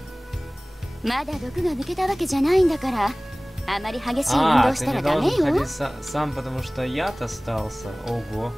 А, ты не должен сам, потому что яд остался. Ого.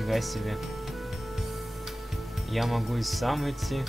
Нифига себе. Я могу и сам идти.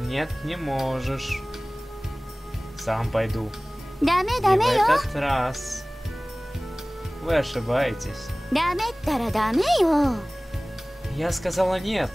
Нет, не можешь. Сам пойду. Даме, даме, в этот раз. Вы ошибаетесь. Даме, тара, даме, Я сказала нет.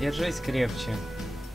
Держись крепче.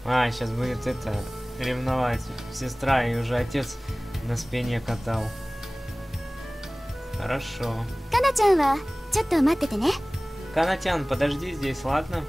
А, сейчас будет это ревновать. Сестра и уже отец на спине катал. Хорошо. Канатян, подожди здесь, ладно?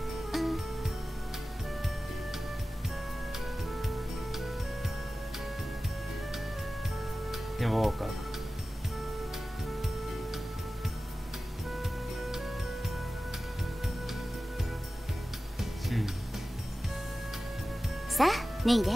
脱いで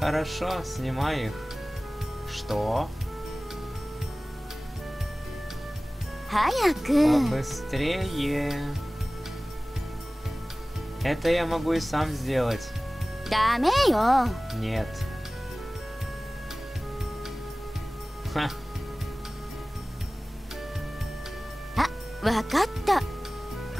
Хорошо, снимай их. Что? 早く Побыстрее. Это я могу и сам сделать. ダメよ Нет. Ха, わかった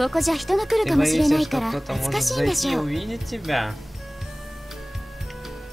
ここじゃ人が来る ты かもしれな боишься, いか что ら кто-то 恥ずか может しいんで зайти し и ょう увидеть тебя?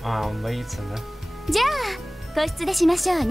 А, он боится, да?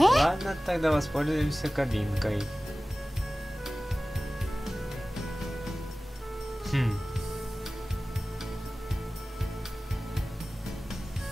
Ладно, тогда воспользуемся кабинкой. Хм.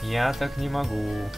Я так не могу.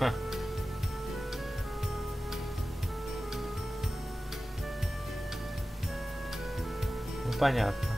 Ха. Ну понятно.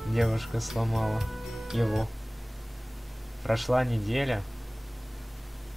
Девушка сломала его. Прошла неделя.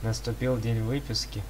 Наступил день выписки.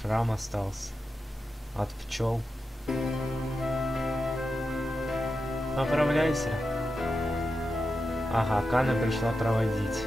Шрам остался. От пчел. Поправляйся. Ага, Кана пришла проводить.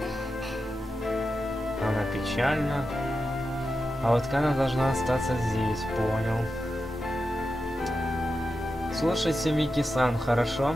Она печальна. А вот Кана должна остаться здесь, понял. Слушайся Мики-сан, хорошо?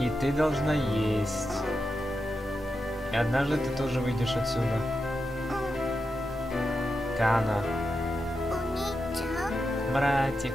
И ты должна есть. И однажды ты тоже выйдешь отсюда. Кана. Братик.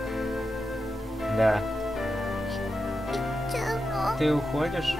Да. Ты уходишь?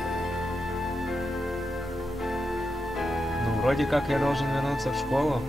Ну, вроде как я должен вернуться в школу.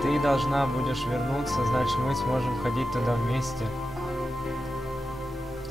Ты должна будешь вернуться, значит мы сможем ходить туда вместе.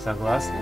Согласны?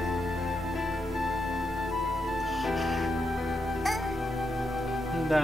Да.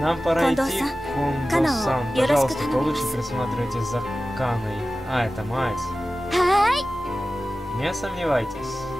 Нам пора идти, Кондо-сан. Пожалуйста, получше присматривайте за Каной. А, это Майс. Не сомневайтесь.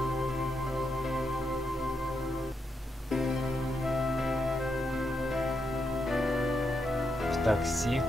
такси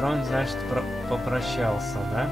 Трон, значит, про попрощался, да?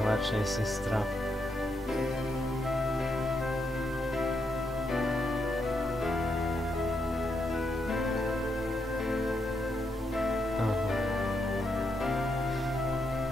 Младшая сестра.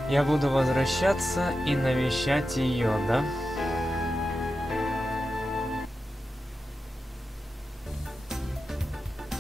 Я буду возвращаться и навещать ее, да?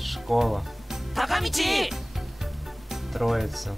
Школа. 高道 Троица.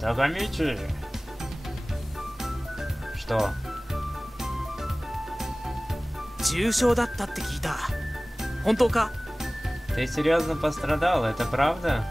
Тагамичи! Что? 重傷だったって聞いた本当か Ты серьезно пострадал, это правда?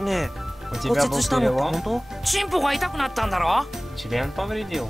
ね у тебя был перелом? Чимпу так натандаро? Член повредил.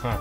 Ха.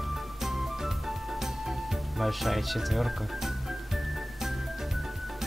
Большая четверка.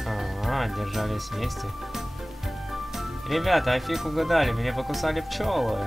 А, держались вместе. Ребята, а угадали, меня покусали пчелы.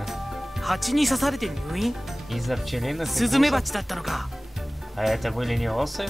Из-за пчелиных укусов? А это были не осы?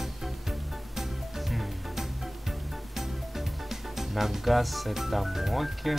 Нагаса Тамоки.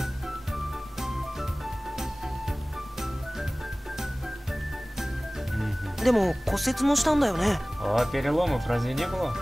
А переломов разве не было?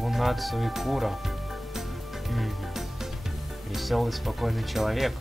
Лунацу и Кура. Угу. Веселый, спокойный человек.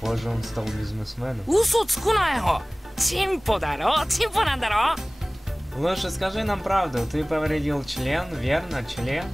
Позже он стал бизнесменом. Усу цкуна его! Чимпо даро, чимпо надаро! Лучше скажи нам правду, ты повредил член, верно, член?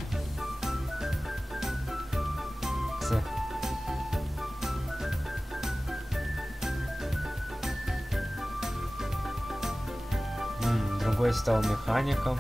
Другой стал механиком.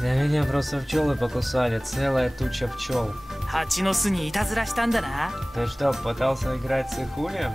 Да меня просто пчелы покусали, целая туча пчел. 蜂の巣にいたずらしたんだな Ты что, пытался играть с Ихулем?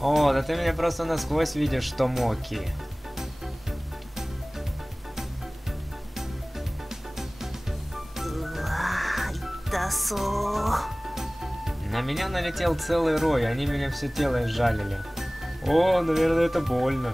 О, да ты меня просто насквозь видишь, что Моки. Итак, そう На меня налетел целый рой, они меня все тело изжалили. О, наверное, это больно.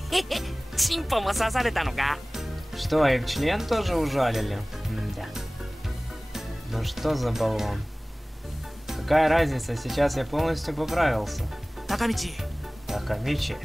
チンポも刺されたのか Что, и в член тоже ужалили? Да. Ну что за баллон? Какая разница, сейчас я полностью поправился. 高道 Акамичи.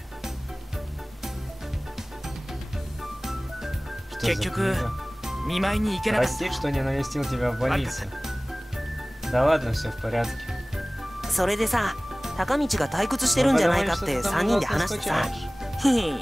Что за Кекюку, книга? 見舞いに行けなかっ Прости, что не навестил тебя в больнице. Да ладно, все в порядке. たそれでさ高道が退屈してるんじゃないかってМы подумали, что ты 3 там 人で много 話してさ скучаешь. たへへ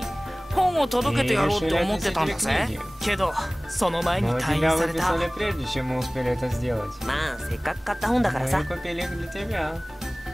本を届けてやろうって思ってたんだいいぜよけどその前に Но 退院 тебя された выписали прежде, чем мы успели это сделать. まあせっかく買った本だから Мы さ купили их для тебя.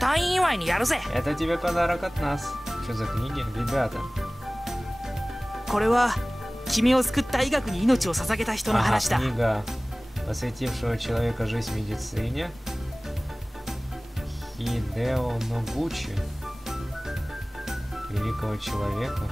退院祝いにやるぜ Это тебе подарок от нас. Что за книги? Ребята. これは君を救った医学に命を捧げた人の Ага, 話だ книга, посвятившего человека жизнь медицине. Хидео Ногучи. Великого человека.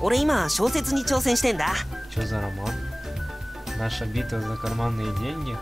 俺今小説に挑戦してんだ Что за роман? Наша битва за карманные деньги?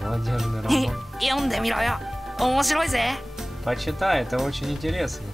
Молодежный へ роман. 読んでみろよ面白いぜ Почитай, это очень интересно.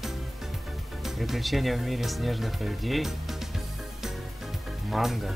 Приключения в мире снежных людей. Манга.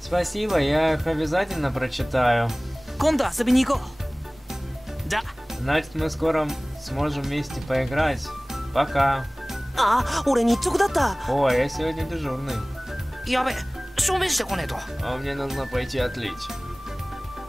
Спасибо, я их обязательно прочитаю. 今度遊びに行こうじゃ Значит, мы скоро Сможем вместе поиграть. Пока. А, ура, не Ой, я сегодня дежурный. Я бы... А мне нужно пойти отлить.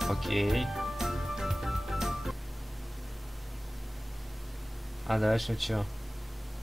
Окей. А дальше что?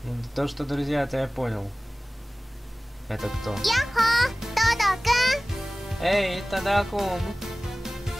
Ну, то, что друзья, это я понял. Это кто? Яхо! Тодо-кун! Эй, Тодо-кун!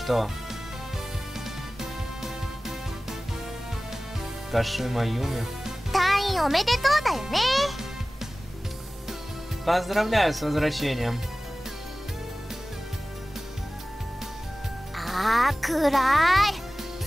Что? Кашима Юми. 退院おめでとうだよね Поздравляю с возвращением. あー暗い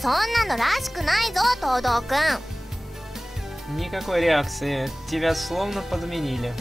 そんなのらしくないぞ東堂くん Никакой реакции. Тебя словно подменили.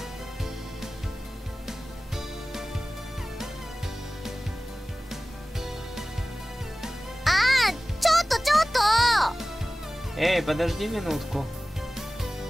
Эй, подожди минутку.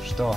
Что?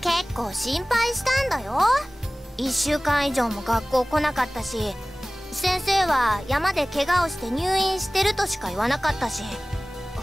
結構心配したんだよ1週間以上も学校来なかったし先生は山で怪我をして入院してるとしか言わなかったし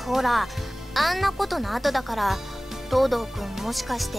ほらあんなことの後だから東堂くんもしかして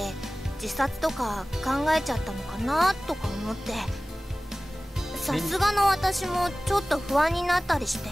自殺とか考えちゃったのかなとか思って さすがの私もちょっと不安になったりして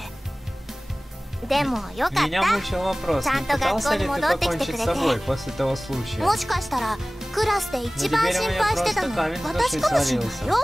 でもよかっ Меня た мучил вопрос, не Чанто пытался ли ты Гакко не покончить с мудотик собой ты после того случая? もしかしたらクラスで一番 теперь 心 у меня 配してたの просто камень с 私 души かもしれない свалился. よ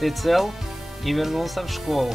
Ты цел и вернулся в школу.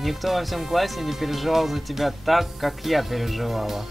Никто во всем классе не переживал за тебя так, как я переживала.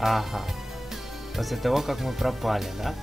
Ага. После того, как мы пропали, да?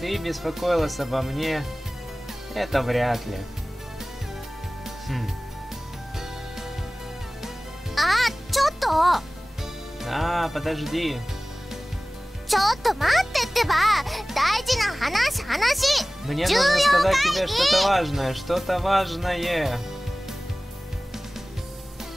Ты беспокоилась обо мне? это вряд ли. Хм. А, что-то. А, подожди. Мне нужно сказать тебе что-то важное, что-то важное.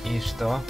И что?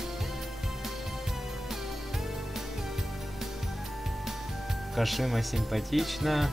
Кашима симпатична.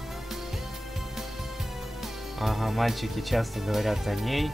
Ага, мальчики часто говорят о ней.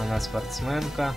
Она спортсменка.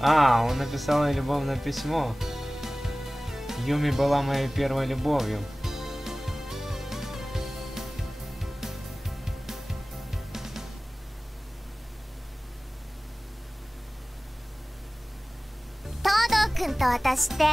А, он написал ей любовное письмо. Юми была моей первой любовью. – 東堂くんと私って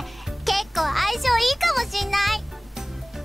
結構相性いいかもしんない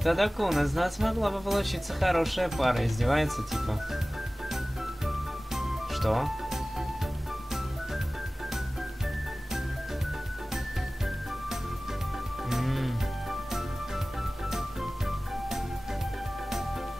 Тадакун, из нас могла бы получиться хорошая пара. Издевается, типа. Что?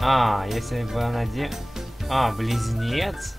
А, если бы она де... А, близнец?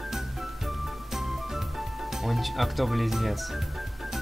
Он... А кто близнец?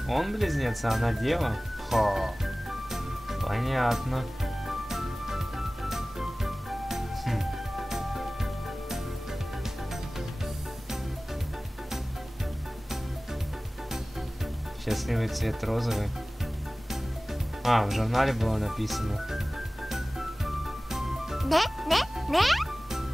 Он близнец, а она дева? Ха. Понятно. Счастливый цвет розовый. А, в журнале было написано.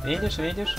Видишь, видишь?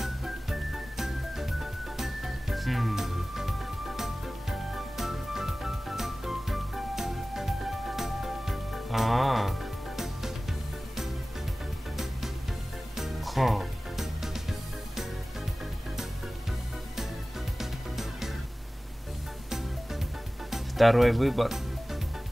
Второй выбор.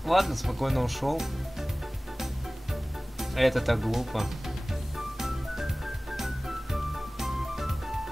Ладно, спокойно ушел. Это так глупо.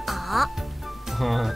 あ Ха.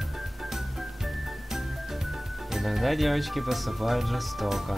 Иногда девочки поступают жестоко.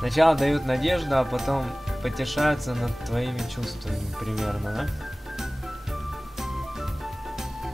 Сначала дают надежду, а потом потешаются над твоими чувствами, примерно, да?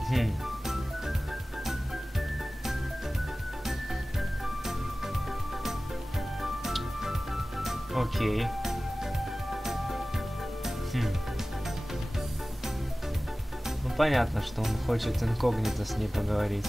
Хм. понятно, что он хочет инкогнито с ней поговорить.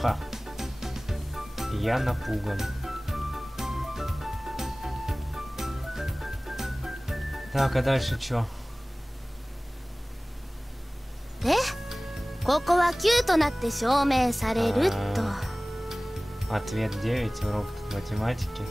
Ха. Я напуган. Так, а дальше чё? ここは9となって証明されると Ответ 9, урок математики.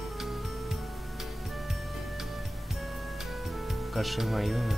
Кашима Юми.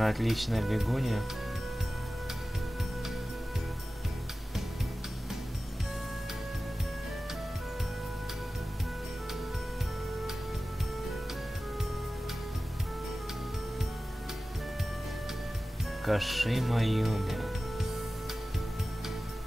Она отличная бегунья. Кашима Юми.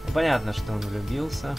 Ну, понятно, что он влюбился.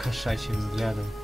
Кошачьим взглядом.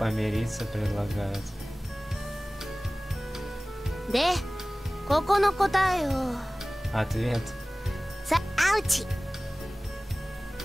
Помириться предлагают. で ここの答えを Ответ. さアウチ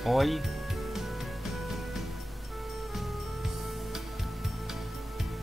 Ой.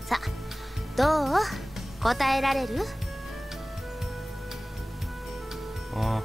さどう答えられる О,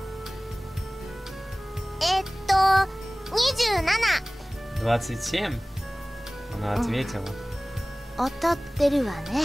えっと27 27. Она ответила. 当たってるわね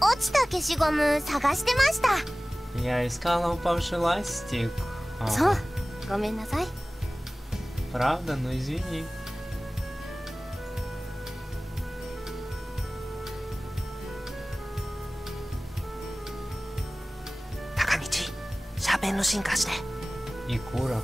落ちた消しゴム探してました Я искала упавший ластик. Ага. そうごめんなさい Правда, ну извини. 高道シャペンの進化して И кура.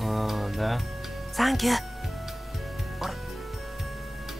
А, да. サンキュー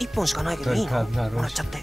1本しかないけどいいのもらっちゃって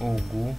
おご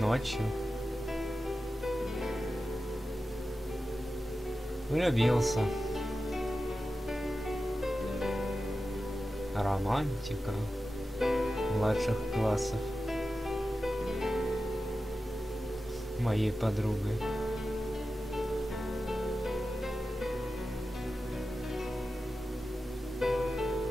ночью. Романтика младших классов. Моей подругой.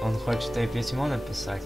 Он хочет ей письмо написать.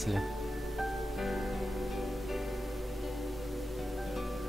В смысле?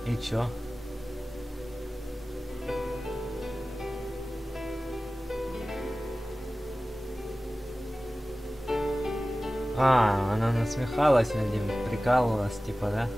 И чё? А, она насмехалась над ним, прикалывалась, типа, да?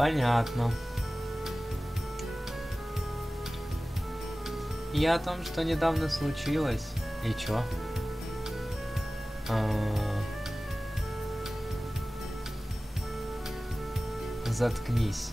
Понятно. Я о том, что недавно случилось. И чё? А, заткнись.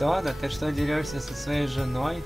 Тодо, ты что, дерешься со своей женой?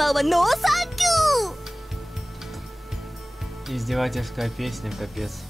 ど鹿島はノーサンキュー Издевательская песня, капец.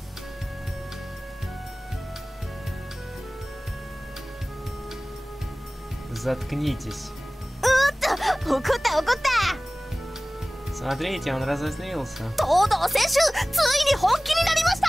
Заткнитесь. 怒った怒った Смотрите, он разозлился. 東堂選手ついに本気になりました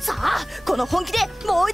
さあこの本気でもう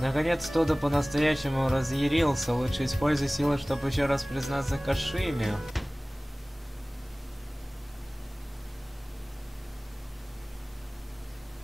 Наконец Тодо по-настоящему разъярился. Лучше используй силы, чтобы еще раз признаться Кашиме.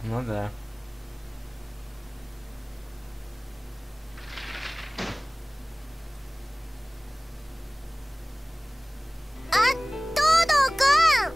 Ну да.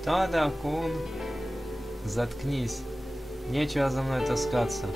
Тода, кун. Заткнись. Нечего за мной таскаться.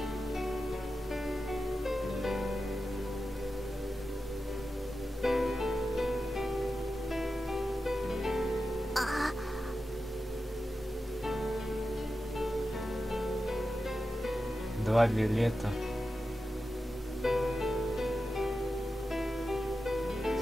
Два билета.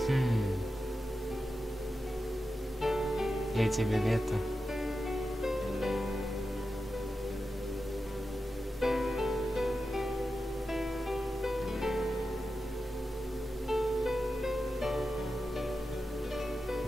Хм. Эти билеты.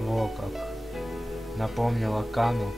Во как. Напомнила Кану.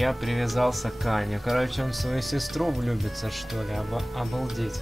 Я привязался к Ане. Короче, он в свою сестру влюбится, что ли? Оба- обалдеть.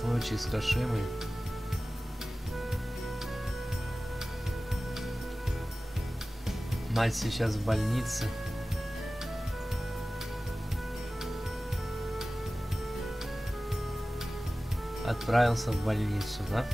Случай с Кашимой. Мать сейчас в больнице. Отправился в больницу, да?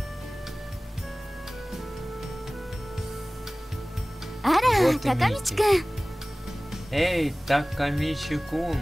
вот и Такамичка. Эй, Такамичи-кун.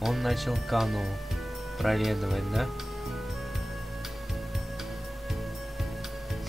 Он начал Кану проведывать, да?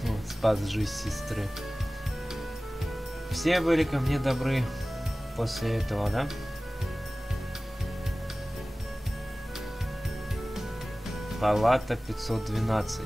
Вот, спас жизнь сестры. Все были ко мне добры после этого, да? Палата 512.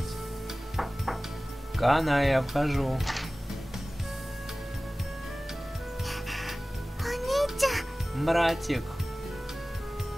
Кана, я вхожу. Братик.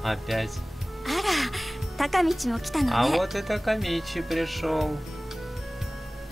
Опять. А вот и Такамичи пришел.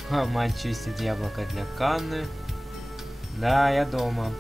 А мать чистит яблоко для Канны. Да, я дома.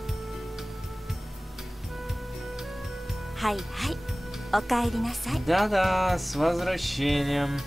Хай-хай. Да-да, с возвращением.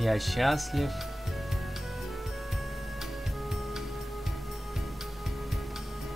Я счастлив.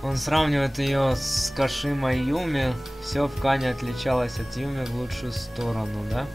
Он сравнивает ее с Кашима и Юми. Все в Кане отличалось от Юми в лучшую сторону, да?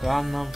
Канна.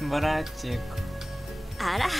Братик. Ара,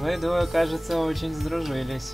Вы двое, кажется, очень сдружились.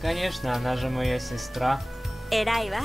Конечно, она же моя сестра. Эрай ва.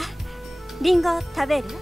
Ринго, таберу?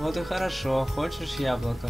Вот и хорошо. Хочешь яблоко?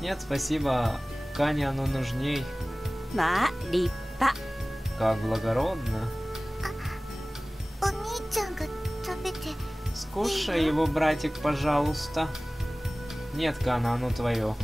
Нет, спасибо. Кане оно нужней. まあ立派 Как благородно. お兄ちゃんが食べて Скушай его, братик, пожалуйста. Нет, Кана, оно твое.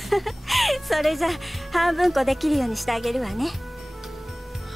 それじゃ半分こできるようにしてあげるわね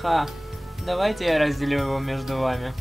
Ха. Давайте я разделю его между вами.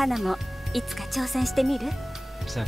Кана мо, ицка чоусен шите миру? Э? Все.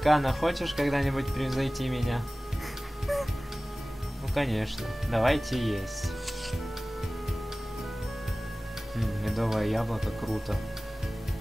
Кана, хочешь когда-нибудь превзойти меня? Ну, конечно. Давайте есть. Медовое яблоко круто.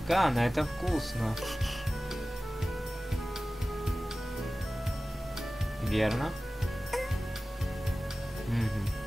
Кана, это вкусно. Верно? Угу.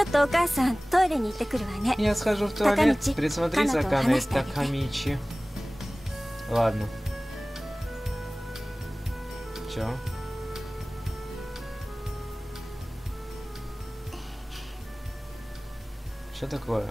ちょっとお母さんトイレに行ってくるわね Я схожу в туалет. Такамичи, Присмотри за Канато, Каной Ханастаги. Такамичи. Ладно. Чё? Что такое?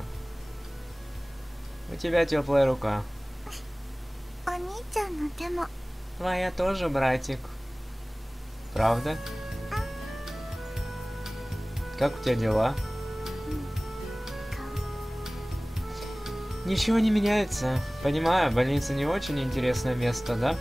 У тебя теплая рука. お兄ちゃんの手も Твоя тоже, братик. Правда? Как у тебя дела? Ничего не меняется. Понимаю, больница не очень интересное место, да?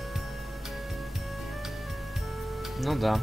Ну да.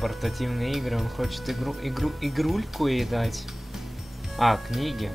Портативные игры, он хочет игру, игру, игрульку ей дать. А, книги.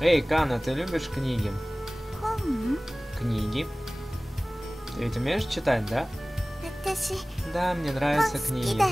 Эй, Кана, ты любишь книги? Книги. Ты ведь умеешь читать, да? Да, мне нравятся книги.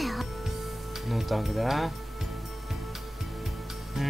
Ну тогда... И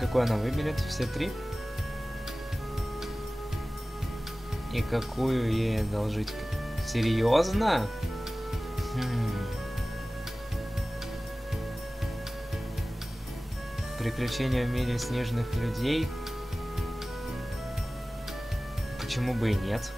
какую она выберет? Все три? И какую ей одолжить? Серьезно? Хм. Приключения в мире снежных людей? Почему бы и нет?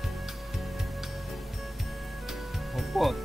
Вот.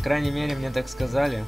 По крайней мере, мне так сказали.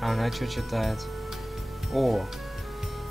А она что читает? О,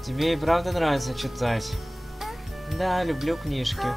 тебе и правда нравится читать? Да, люблю книжки.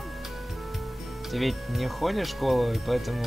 Ты ведь не ходишь в школу, и поэтому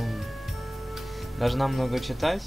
должна много читать?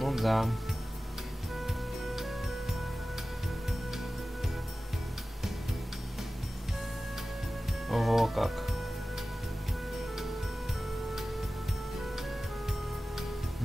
Ну да. Во как.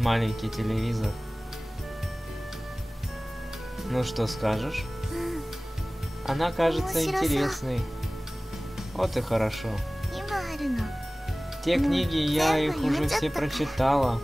маленький телевизор. Ну что скажешь? Она кажется интересной. Вот и хорошо. Те книги, я их уже все прочитала.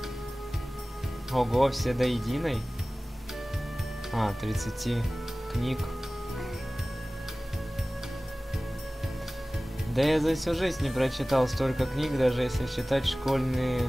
Ого, все до единой? А, 30 книг. Да я за всю жизнь не прочитал столько книг, даже если считать школьные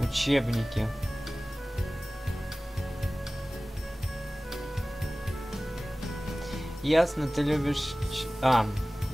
учебники. Ясно, ты любишь... ч- А,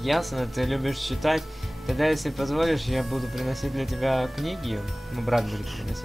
ясно, ты любишь читать. Тогда, если позволишь, я буду приносить для тебя книги. Ну, брат будет приносить.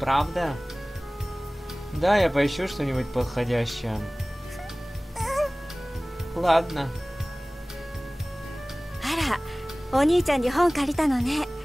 Правда? Да, я поищу что-нибудь подходящее. Ладно. あらお兄ちゃんに本借りたのねよかったわね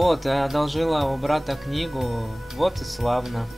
О, ты одолжила у брата книгу. Вот и славно.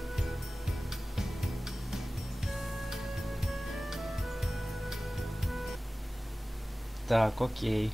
Так, окей.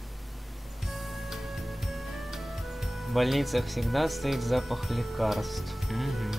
В больницах всегда стоит запах лекарств. Мгм.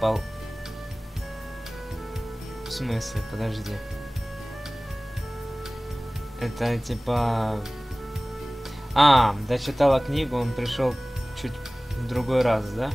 Пол... В смысле? Подожди. Это типа... А, дочитала книгу, он пришел чуть в другой раз, да?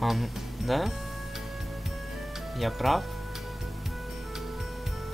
Он, да? Я прав?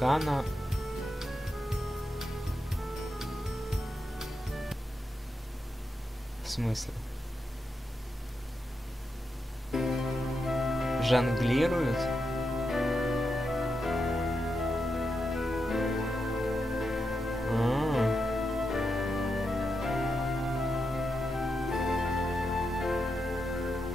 Кана... В смысле? Жонглирует?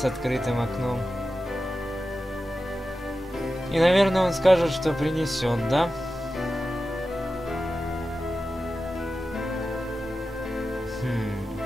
С открытым окном. И, наверное, он скажет, что принесет, да? Хм.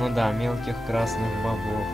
Ну да, мелких красных бобов.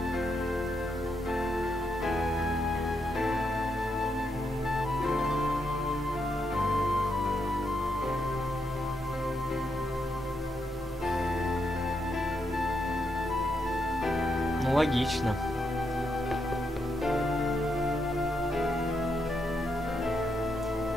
Ну, логично.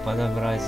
Подобрать.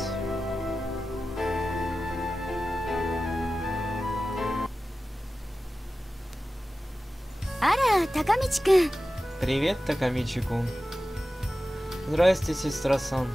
Ара, Такамичи-кун. Привет, Такамичи-кун. Здрасте, сестра-сан.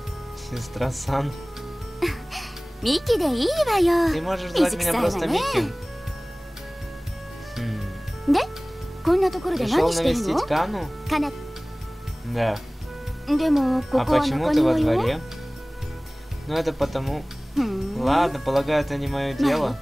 Сестра-сан. Микки, да и Ты можешь звать меня просто Микки. なところで Пришел 何してる навестить の Кану? かな Да. でもこ А こは почему 中 ты во 庭よ дворе? Ну это потому... ふん Ладно, полагаю, это не мое まあいっ дело. か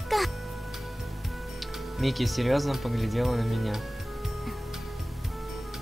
Микки серьезно поглядела на меня.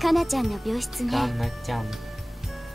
かなちゃんの病室ね Канатян.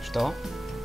Что?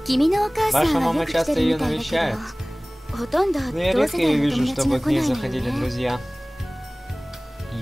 君のお母さん Ваша は мама よく来て часто る ее みたいだ навещает. けどほとんど Но я 同 редко 世代 ее の вижу, 友達 чтобы が к 来 ней ないの заходили よね друзья.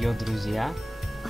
Ее друзья?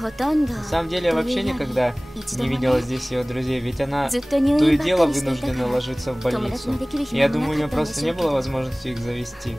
На самом деле, я вообще никогда не видела здесь ее друзей, ведь она то и дело вынуждена ложиться в больницу. Я думаю, у нее просто не было возможности их завести.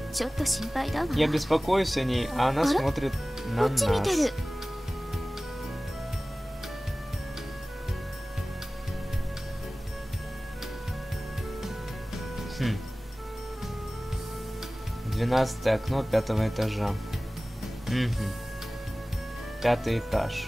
Я беспокоюсь о ней, а она смотрит на нас. Хм. Двенадцатое окно пятого этажа. Угу пятый этаж.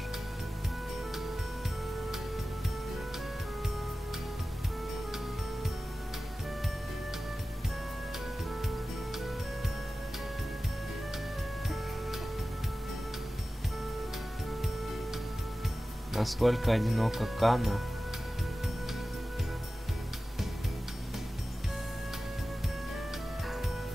Насколько одинока Кана?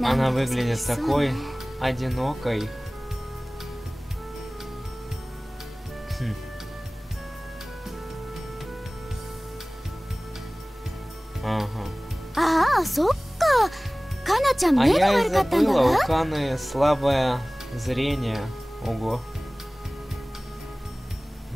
Она выглядит такой одинокой. かなちゃん А 目が я и 悪かったんだ забыла, у な Каны слабое зрение. Ого.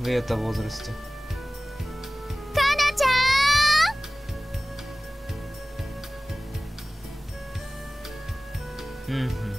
В это возрасте. かなちゃん Мгм.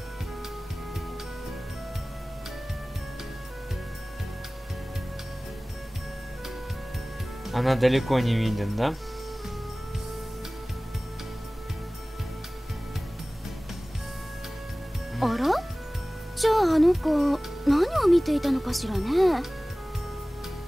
Она далеко не видит, да?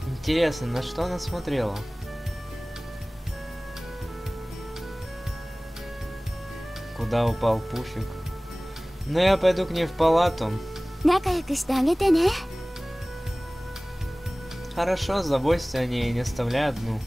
Интересно, на что она смотрела? Куда упал пуфик? Ну я пойду к ней в палату. Хорошо, заботься о ней, не оставляй одну.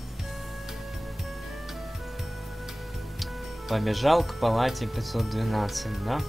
Побежал к палате 512, да?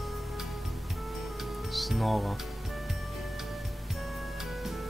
Снова.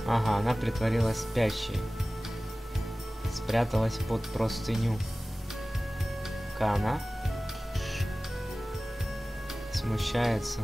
Ага, она притворилась спящей. Спряталась под простыню. Кана. Смущается.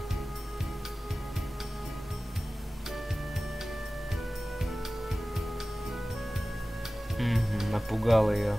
Мгм, напугал ее.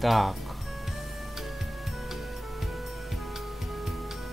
Так.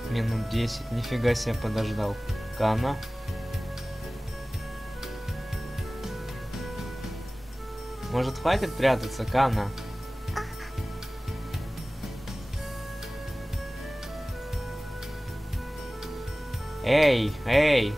Минут 10. Нифига себе подождал. Кана. Может хватит прятаться, Кана? Эй, эй!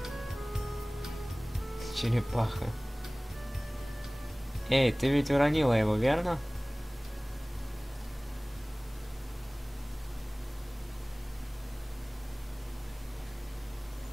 Черепаха. Эй, ты ведь уронила его, верно?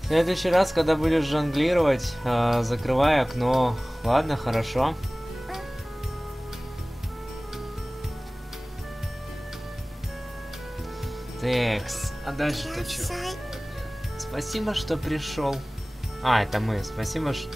В следующий раз, когда будешь жонглировать, а, закрывай окно. Ладно, хорошо. Текс. А дальше ты чё? Спасибо, что пришел. А, это мы. Спасибо, что...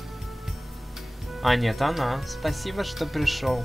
А, нет, она. Спасибо, что пришел.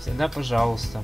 Всегда пожалуйста.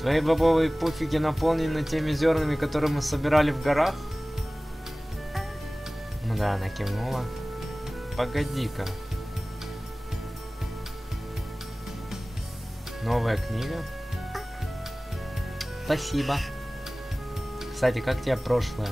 Твои бобовые пуфики наполнены теми зернами, которые мы собирали в горах? Ну да, она кивнула. Погоди-ка. Новая книга? Спасибо. Кстати, как тебе прошлое?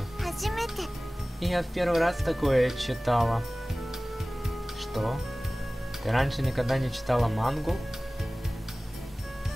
Я в первый раз такое читала. Что? Ты раньше никогда не читала мангу?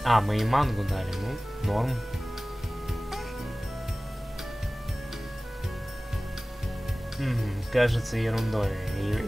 А, мы и мангу дали, ну, норм. Хм, кажется ерундой.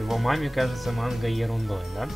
Его маме кажется манга ерундой, да?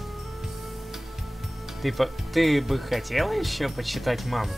Ты по ты бы хотела еще почитать мангу?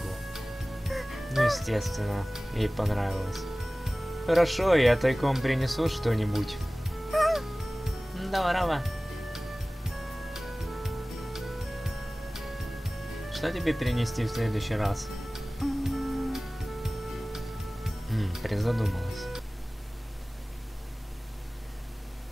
Ну, естественно, ей понравилось. Хорошо, я тайком принесу что-нибудь. Здорово. Что тебе перенести в следующий раз? М, призадумалась.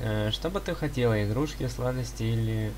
Э, что бы ты хотела? Игрушки, сладости или...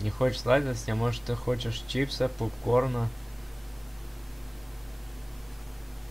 Не хочешь сладости, а может ты хочешь чипса, попкорна?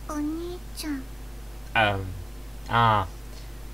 Онича. А, а,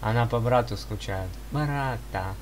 она по брату скучает. Брата.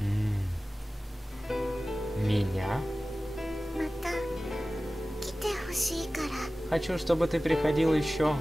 М -м. Меня? Хочу, чтобы ты приходил еще.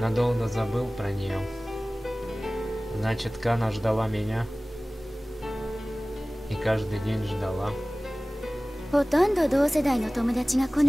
Надолго забыл про нее. Значит, Кана ждала меня. И каждый день ждала.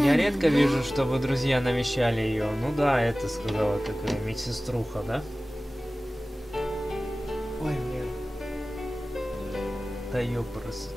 Я редко вижу, чтобы друзья навещали ее. Ну да, это сказала такая медсеструха, да? Ой, блин. Да ёпрст.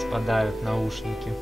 Спадают наушники.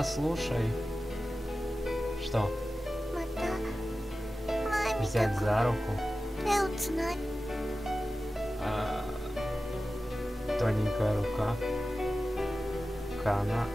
послушай. Что? Взять за руку. А, тоненькая рука. Кана.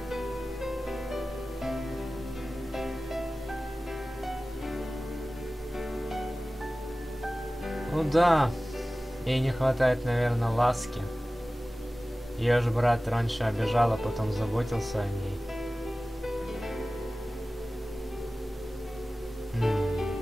Ну да, ей не хватает, наверное, ласки. Ее же брат раньше обижал, а потом заботился о ней.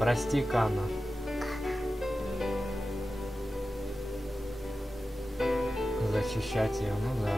Прости, Кана. Защищать ее, ну да.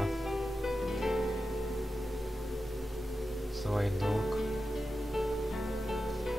Свой долг.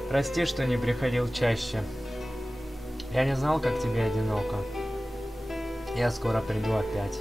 Прости, что не приходил чаще. Я не знал, как тебе одиноко. Я скоро приду опять.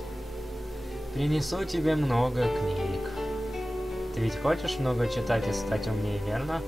Принесу тебе много книг. Ты ведь хочешь много читать и стать умнее, верно?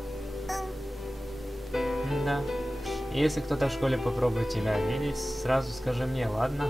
Если кто-то в школе попробует тебя обидеть, сразу скажи мне, ладно?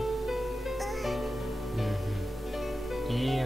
Угу. И...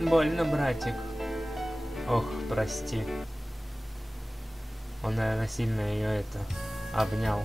Больно, братик. Ох, прости. Он, наверное, сильно ее это обнял.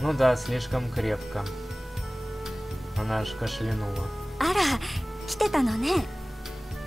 Ну да, слишком крепко. Она аж кашлянула. Ара,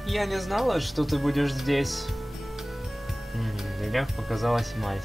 Я не знала, что ты будешь здесь М, В дверях показалась мать.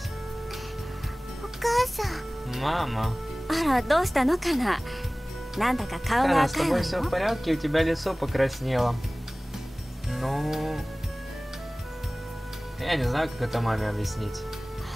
お母さん Мама, あらどうしたのかななんだか顔が Кара, с 赤いわ тобой все в よ порядке? У тебя лицо покраснело. Ну... Я не знаю, как это маме объяснить.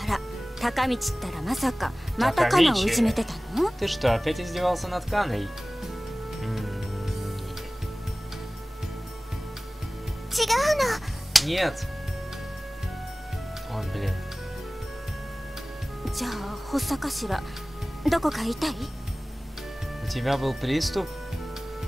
あら高道ったらまさかまたカナをいじめてたの Ты что, опять издевался над Каной? М, 違うの Нет. じゃあ発作かしらどこか痛い У тебя был приступ?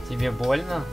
Тебе больно?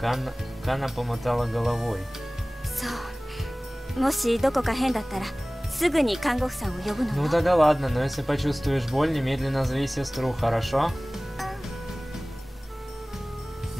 Канна, Канна помотала головой. そうもしどこか変だったらすぐに看護婦さんを呼ぶの Ну よ тогда ладно, но если почувствуешь боль, немедленно зови сестру, хорошо?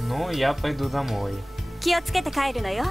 Ну, я пойду домой. 気をつけて帰るのよ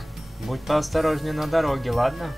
Будь поосторожнее на дороге, ладно?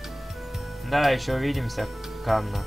Да, еще увидимся, Канна.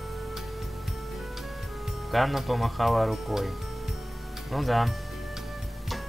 Канна помахала рукой. Ну да.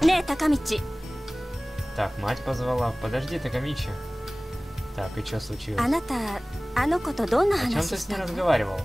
Не, Такамичи. Так, мать позвала. Подожди, Такамичи. Так, и что случилось? Аната, оно кото донна О чем ты с ней разговаривал?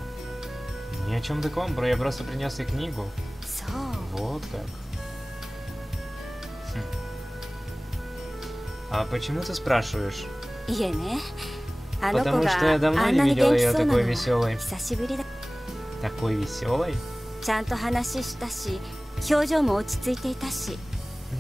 Ни о чем таком, бро, я просто принес ей книгу. So. Вот как. Хм. А почему ты спрашиваешь? Я не. Потому что я давно не видела ее такой веселой. Такой веселой?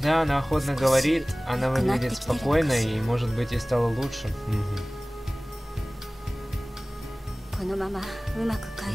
Да, она охотно говорит, она выглядит спокойно и, может быть, и стала лучше.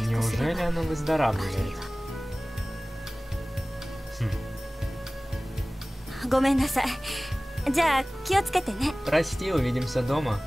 Неужели она выздоравливает? Хм. Прости, увидимся дома.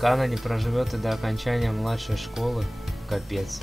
Кана не проживет и до окончания младшей школы. Капец.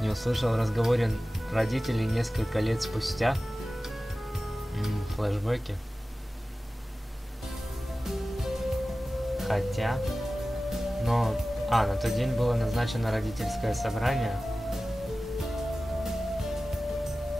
Не услышал в разговоре родителей несколько лет спустя. М, флешбеки. Хотя... Но... А, на тот день было назначено родительское собрание.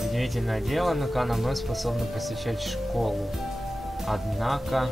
Удивительное дело, но Кана вновь способна посещать школу. Однако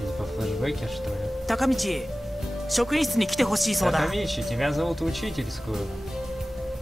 Это типа флешбеки, что ли? 高道職員室に来てほしいそうだ Такамичи, тебя зовут в учительскую.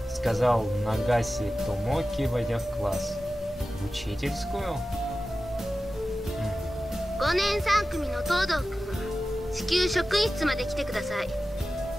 Сказал Нагаси Томоки, войдя в класс. В учительскую? 5年3組の東堂くん至急職員室まで来てください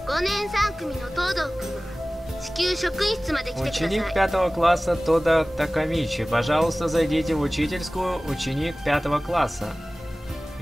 5年3組の東堂くん至急職員室まで来てください Ученик пятого класса Тода Такамичи. Пожалуйста, зайдите в учительскую. Ученик пятого класса.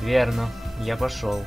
Верно, я пошел.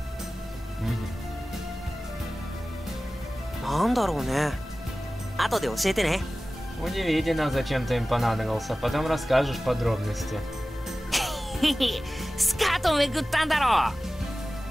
Удивительно, зачем ты им понадобился. Потом расскажешь подробности.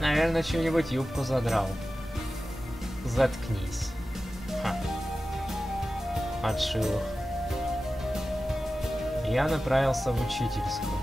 Наверное, чем-нибудь юбку задрал. Заткнись. Ха. Отшил их. Я направился в учительскую.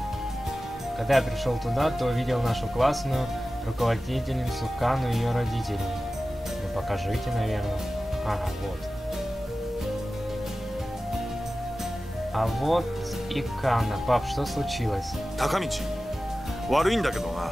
Когда я пришел туда, то увидел нашу классную руководительницу Кану и ее родителей. Ну покажите, наверное. Ага, вот. А вот и Кана. Пап, что случилось? 高道悪いんだけどな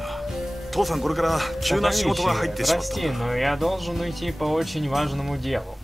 父さんこれから急な仕事が入ってしまった прости, んだ но я должен уйти по очень важному делу.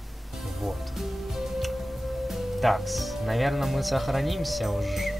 Вот. Такс, наверное, мы сохранимся уже.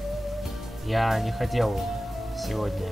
Я не хотел сегодня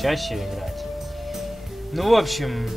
чаще играть. Ну, в общем,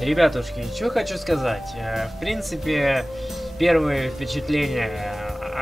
ребятушки, что хочу сказать. Э, В принципе, первые впечатления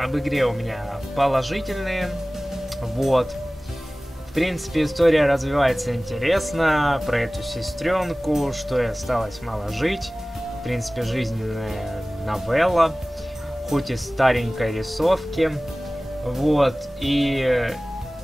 об игре у меня положительные. Вот. В принципе, история развивается интересно, про эту сестренку, что ей осталось мало жить. В принципе, жизненная новелла, хоть и старенькой рисовки. Вот, и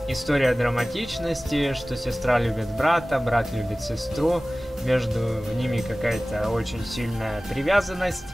история драматичности, что сестра любит брата, брат любит сестру, между ними какая-то очень сильная привязанность.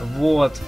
Вот.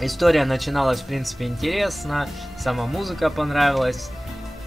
История начиналась, в принципе, интересно, сама музыка понравилась,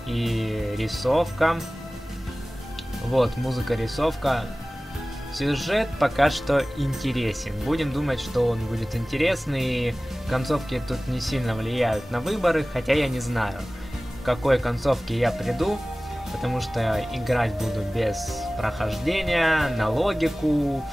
и рисовка. Вот, музыка, рисовка. Сюжет пока что интересен. Будем думать, что он будет интересный. И концовки тут не сильно влияют на выборы, хотя я не знаю, какой концовке я приду, потому что играть буду без прохождения, на логику,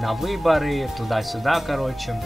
на выборы, туда-сюда, короче.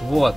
Вот.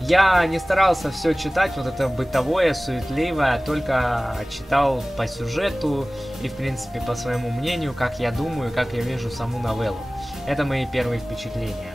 Я не старался все читать, вот это бытовое, суетливое, только читал по сюжету и, в принципе, по своему мнению, как я думаю, как я вижу саму новеллу. Это мои первые впечатления.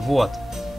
Вот.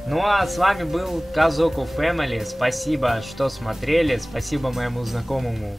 Ну а с вами был Казоку Family. Спасибо, что смотрели. Спасибо моему знакомому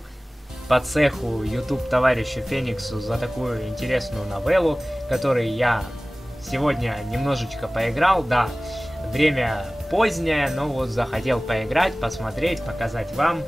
по цеху YouTube товарищу Фениксу за такую интересную новеллу, которой я сегодня немножечко поиграл. Да, время позднее, но вот захотел поиграть, посмотреть, показать вам,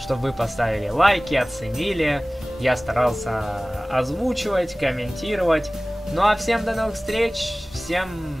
чтобы вы поставили лайки, оценили. Я старался озвучивать, комментировать. Ну а всем до новых встреч, всем,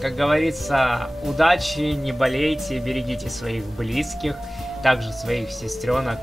как говорится, удачи, не болейте, берегите своих близких, также своих сестренок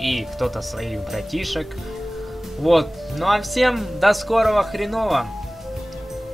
и кто-то своих братишек. Вот, ну а всем до скорого хреново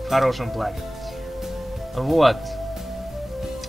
в хорошем плане. Вот.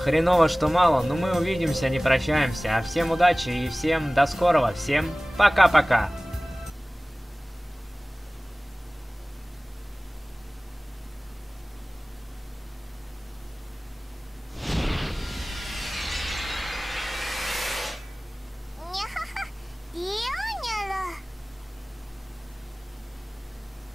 Хреново, что мало, но мы увидимся, не прощаемся. А всем удачи и всем до скорого. Всем пока-пока.